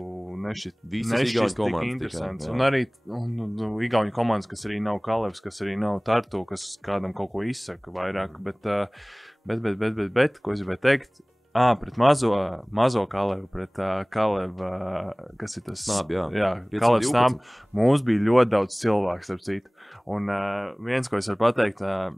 nešķist Visas nešķist igauņu tik komandas tikai, interesants. jā. Un arī un, un, un, Igaunijas komandas, kas arī nav Kalevs, kas arī nav Tartu, kas kādam kaut ko izsaka vairāk. Mm. Bet, uh, bet, bet, bet, bet, bet, ko es gribēju teikt? Ah, pret mazo, mazo Kalevu, pret uh, Kalevu, uh, kas ir tas Snabi, jā. jā 512. Kalevs Snabi. Mums bija ļoti daudz cilvēku, starp citu. Un uh, viens, ko es varu pateikt, uh,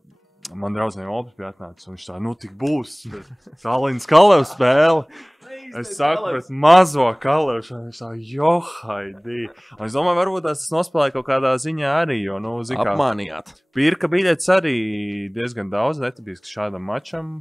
man draugs no Olimpas bija atnācis, un viņš tā, nu, tik būs. Salīdzinājums Kalevu spēle. Es saku, pret mazo Kalevu, un viņš tā, johaidī. Un es domāju, varbūt tas nospēlēja kaut kādā ziņā arī, jo, nu, zin kā, Apmānījāt. pirka biļetes arī diezgan daudz, netipiski šādam mačam.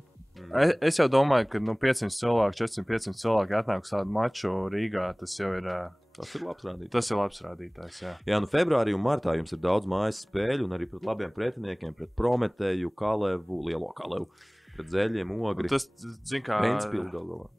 Es, es jau domāju, ka nu, 500 cilvēku, 400-500 cilvēku atnāk uz tādu maču Rīgā. Tas jau ir, Tas ir labs rādītājs. tas ir labs rādītājs. Jā. Jā, nu februārī un martā jums ir daudz mājas spēļu, un arī pret labiem pretiniekiem, pret Prometēju, Kalevu, Lielo Kalevu, pret Zeļiem, Nu, Ogri. Tas, zin kā.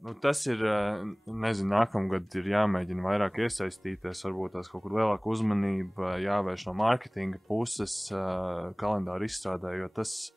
Nu, tas ir, nezinu, nākamgad ir jāmēģina vairāk iesaistīties, varbūt tās kaut kur lielāka uzmanība jāvērš no mārketinga puses, kalendāra izstrādē, jo tas,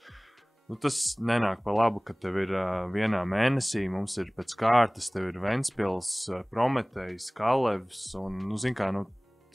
nu, tas nenāk pa labu, ka tev ir ā, vienā mēnesī, mums ir pēc kārtas, tev ir Ventspils, ā, Prometējs, Kalevs un, nu, zin kā, nu,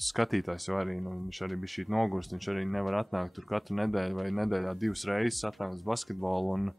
skatītājs jau arī, nu, viņš arī bija šī nogurst, viņš arī nevar atnākt tur katru nedēļu vai nedēļā divas reizes atnākt uz basketbolu. Un,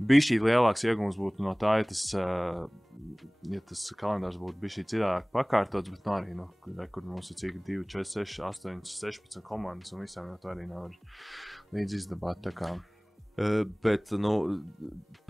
bija šī lielāks iegūms būtu no tā, ja tas, uh, ja tas kalendārs būtu bijis citādāk pakārtots, bet nu, arī, nu, kur, mums ir cik 2, 4, 6, 8, 16 komandas un visām jau to arī nevar līdz izdabāt. tā kā. Bet nu,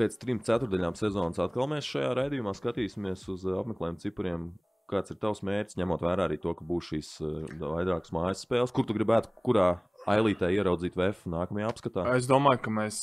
pēc trim ceturdaļām sezonas atkal mēs šajā raidījumā skatīsimies uz apmeklējumu cipriem. Kāds ir tavs mērķis, ņemot vērā arī to, ka būs šīs vairākas mājas spēles? Kur tu gribētu, kurā ailītē ieraudzīt VF nākamajā apskatā? Es domāju, ka mēs,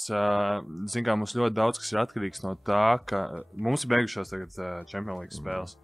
zinām, mums ļoti daudz kas ir atkarīgs no tā, ka mums ir beigušās tagad Champions League spēles.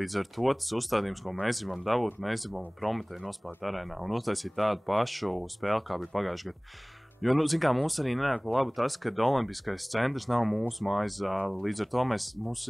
Līdz ar to tas uzstādījums, ko mēs gribam dabūt, mēs gribam prometēt nospēlēt arēnā un uztaisīt tādu pašu spēli, kā bija pagājušajā gadā. Jo, nu, zināmā mērā, mums arī nenāk labu tas, ka Olimpiskais centrs nav mūsu mājas zāle. Līdz ar to mēs,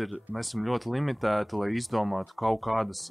ir, mēs esam ļoti limitēti, lai izdomātu kaut kādas,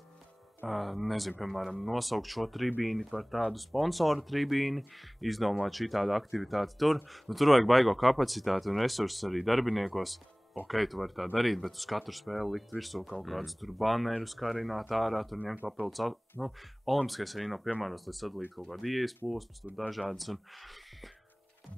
uh, nezinu, piemēram, nosaukt šo tribīni par tādu sponsoru tribīni, izdomāt šī tāda aktivitāte tur. Nu, tur vajag baigo kapacitāti un resursus arī darbiniekos. Ok, tu vari tā darīt, bet uz katru spēli likt virsū kaut kādus mm. banerus, karināt ārā, tur ņemt papildus. ap- Nu, Olimpiskais arī nav piemērots, lai sadalītu kaut kādu ielas plūsmas, tur dažādas. Un,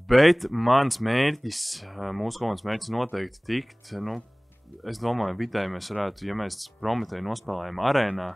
Bet mans mērķis, eh, mūsu komandas mērķis noteikti tikt. Nu, es domāju, vidēji mēs varētu, ja mēs prometēju nospēlējam arēnā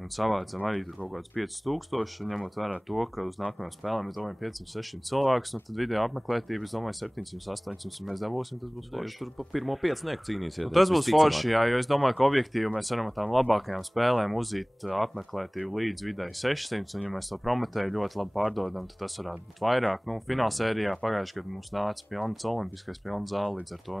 un savācam arī kaut kādus 5000, un ņemot vērā to, ka uz nākamajām spēlēm mēs domājam 500, 600 cilvēkus, nu, tad video apmeklētība, es domāju, 700, 800 un mēs dabūsim, tas būs Jūs forši. tur pa pirmo piecnieku cīnīsieties. Nu, tas būs forši, jā, jo es domāju, ka objektīvi mēs varam ar tām labākajām spēlēm uzīt uh, apmeklētību līdz vidēji 600. Un, ja mēs to prometēju ļoti labi pārdodam, tad tas varētu būt vairāk. Nu, finālsērijā pagājušajā gadā mums nāca pilns olimpiskais pilns zāle, līdz ar to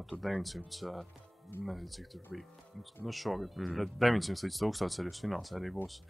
nu, tur 900. Uh, nezinu, cik tur bija. Nu, šogad Mm. mm. 900 līdz 1000 arī uz finālsēriju būs.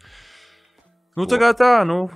Nu, tā kā tā, nu.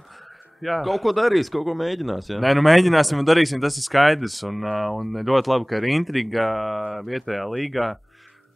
Jā. Kaut ko darīs, kaut ko mēģinās. Jā. Nē, nu mēģināsim un darīsim, tas ir skaidrs. Un, un ļoti labi, ka ir intriga vietējā līgā.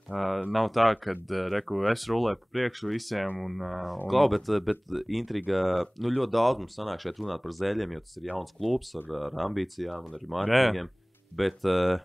Uh, nav tā, ka uh, es rulēju pa priekšu visiem. Un, uh, un... Klau, bet, bet intriga, nu, ļoti daudz mums sanāk šeit runāt par zēļiem, jo tas ir jauns klubs ar, ar ambīcijām un arī mārketingiem. Bet uh,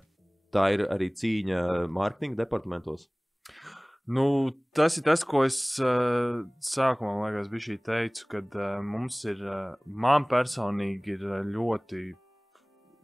tā ir arī cīņa mārketinga departamentos. Nu, tas ir tas, ko es uh, sākumā liekas, bija šī teicu, kad uh, mums ir, uh, man personīgi ir uh, ļoti,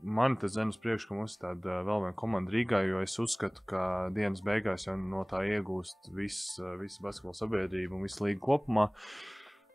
man tas zina uz priekšu, ka mums ir tāda uh, vēl viena komanda Rīgā, jo es uzskatu, ka dienas beigās jau no tā iegūst viss, uh, visa basketbola sabiedrība un visa līga kopumā.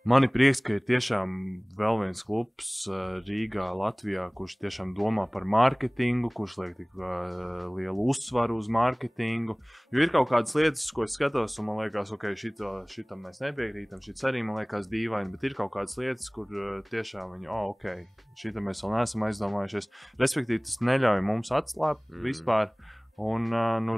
Man ir prieks, ka ir tiešām vēl viens klubs uh, Rīgā, Latvijā, kurš tiešām domā par mārketingu, kurš liek tik uh, lielu uzsvaru uz mārketingu. Jo ir kaut kādas lietas, ko es skatos, un man liekas, ok, šito, šitam mēs nepiekrītam, šis arī man liekas dīvaini, bet ir kaut kādas lietas, kur uh, tiešām viņi, oh, ok, šitam mēs vēl neesam aizdomājušies. Respektīvi, tas neļauj mums atslābt mm. vispār. Un, nu,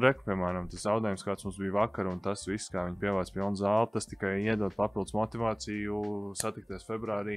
rek, piemēram, tas zaudējums, kāds mums bija vakar, un tas viss, kā viņi pievāc pilnu zāli, tas tikai iedod papildus motivāciju satikties februārī.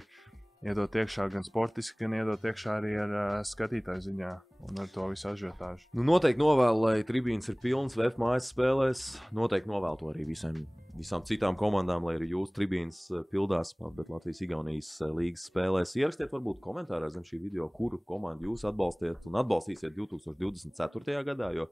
Iedot iekšā gan sportiski, gan iedot iekšā arī ar uh, skatītāju ziņā un ar to visu ažiotāžu. Nu, noteikti novēlu, lai tribīns ir pilns VF mājas spēlēs. Noteikti novēlu to arī visiem visām citām komandām, lai arī jūsu tribīnas eh, pildās, bet Latvijas-Igaunijas eh, līgas spēlēs. Ierakstiet, varbūt komentārā zem šī video, kuru komandu jūs atbalstiet un atbalstīsiet 2024. gadā, jo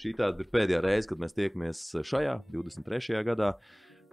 šī tāda ir pēdējā reize, kad mēs tiekamies šajā 23. gadā.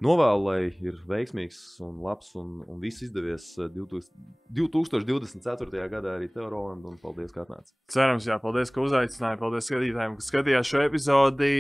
Novēlu, lai ir veiksmīgs un labs un, un viss izdevies 2024. Eh, gadā arī tev, Roland, un paldies, ka atnāci. Cerams, jā, paldies, ka uzaicināji. Paldies skatītājiem, kas skatījās šo epizodi.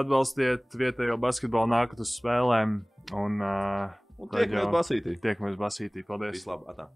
Atbalstiet vietējo basketbolu, nākat uz spēlēm. Un, uh, un tiekamies basītī. Tiekamies basītī. Paldies! Vislabāk!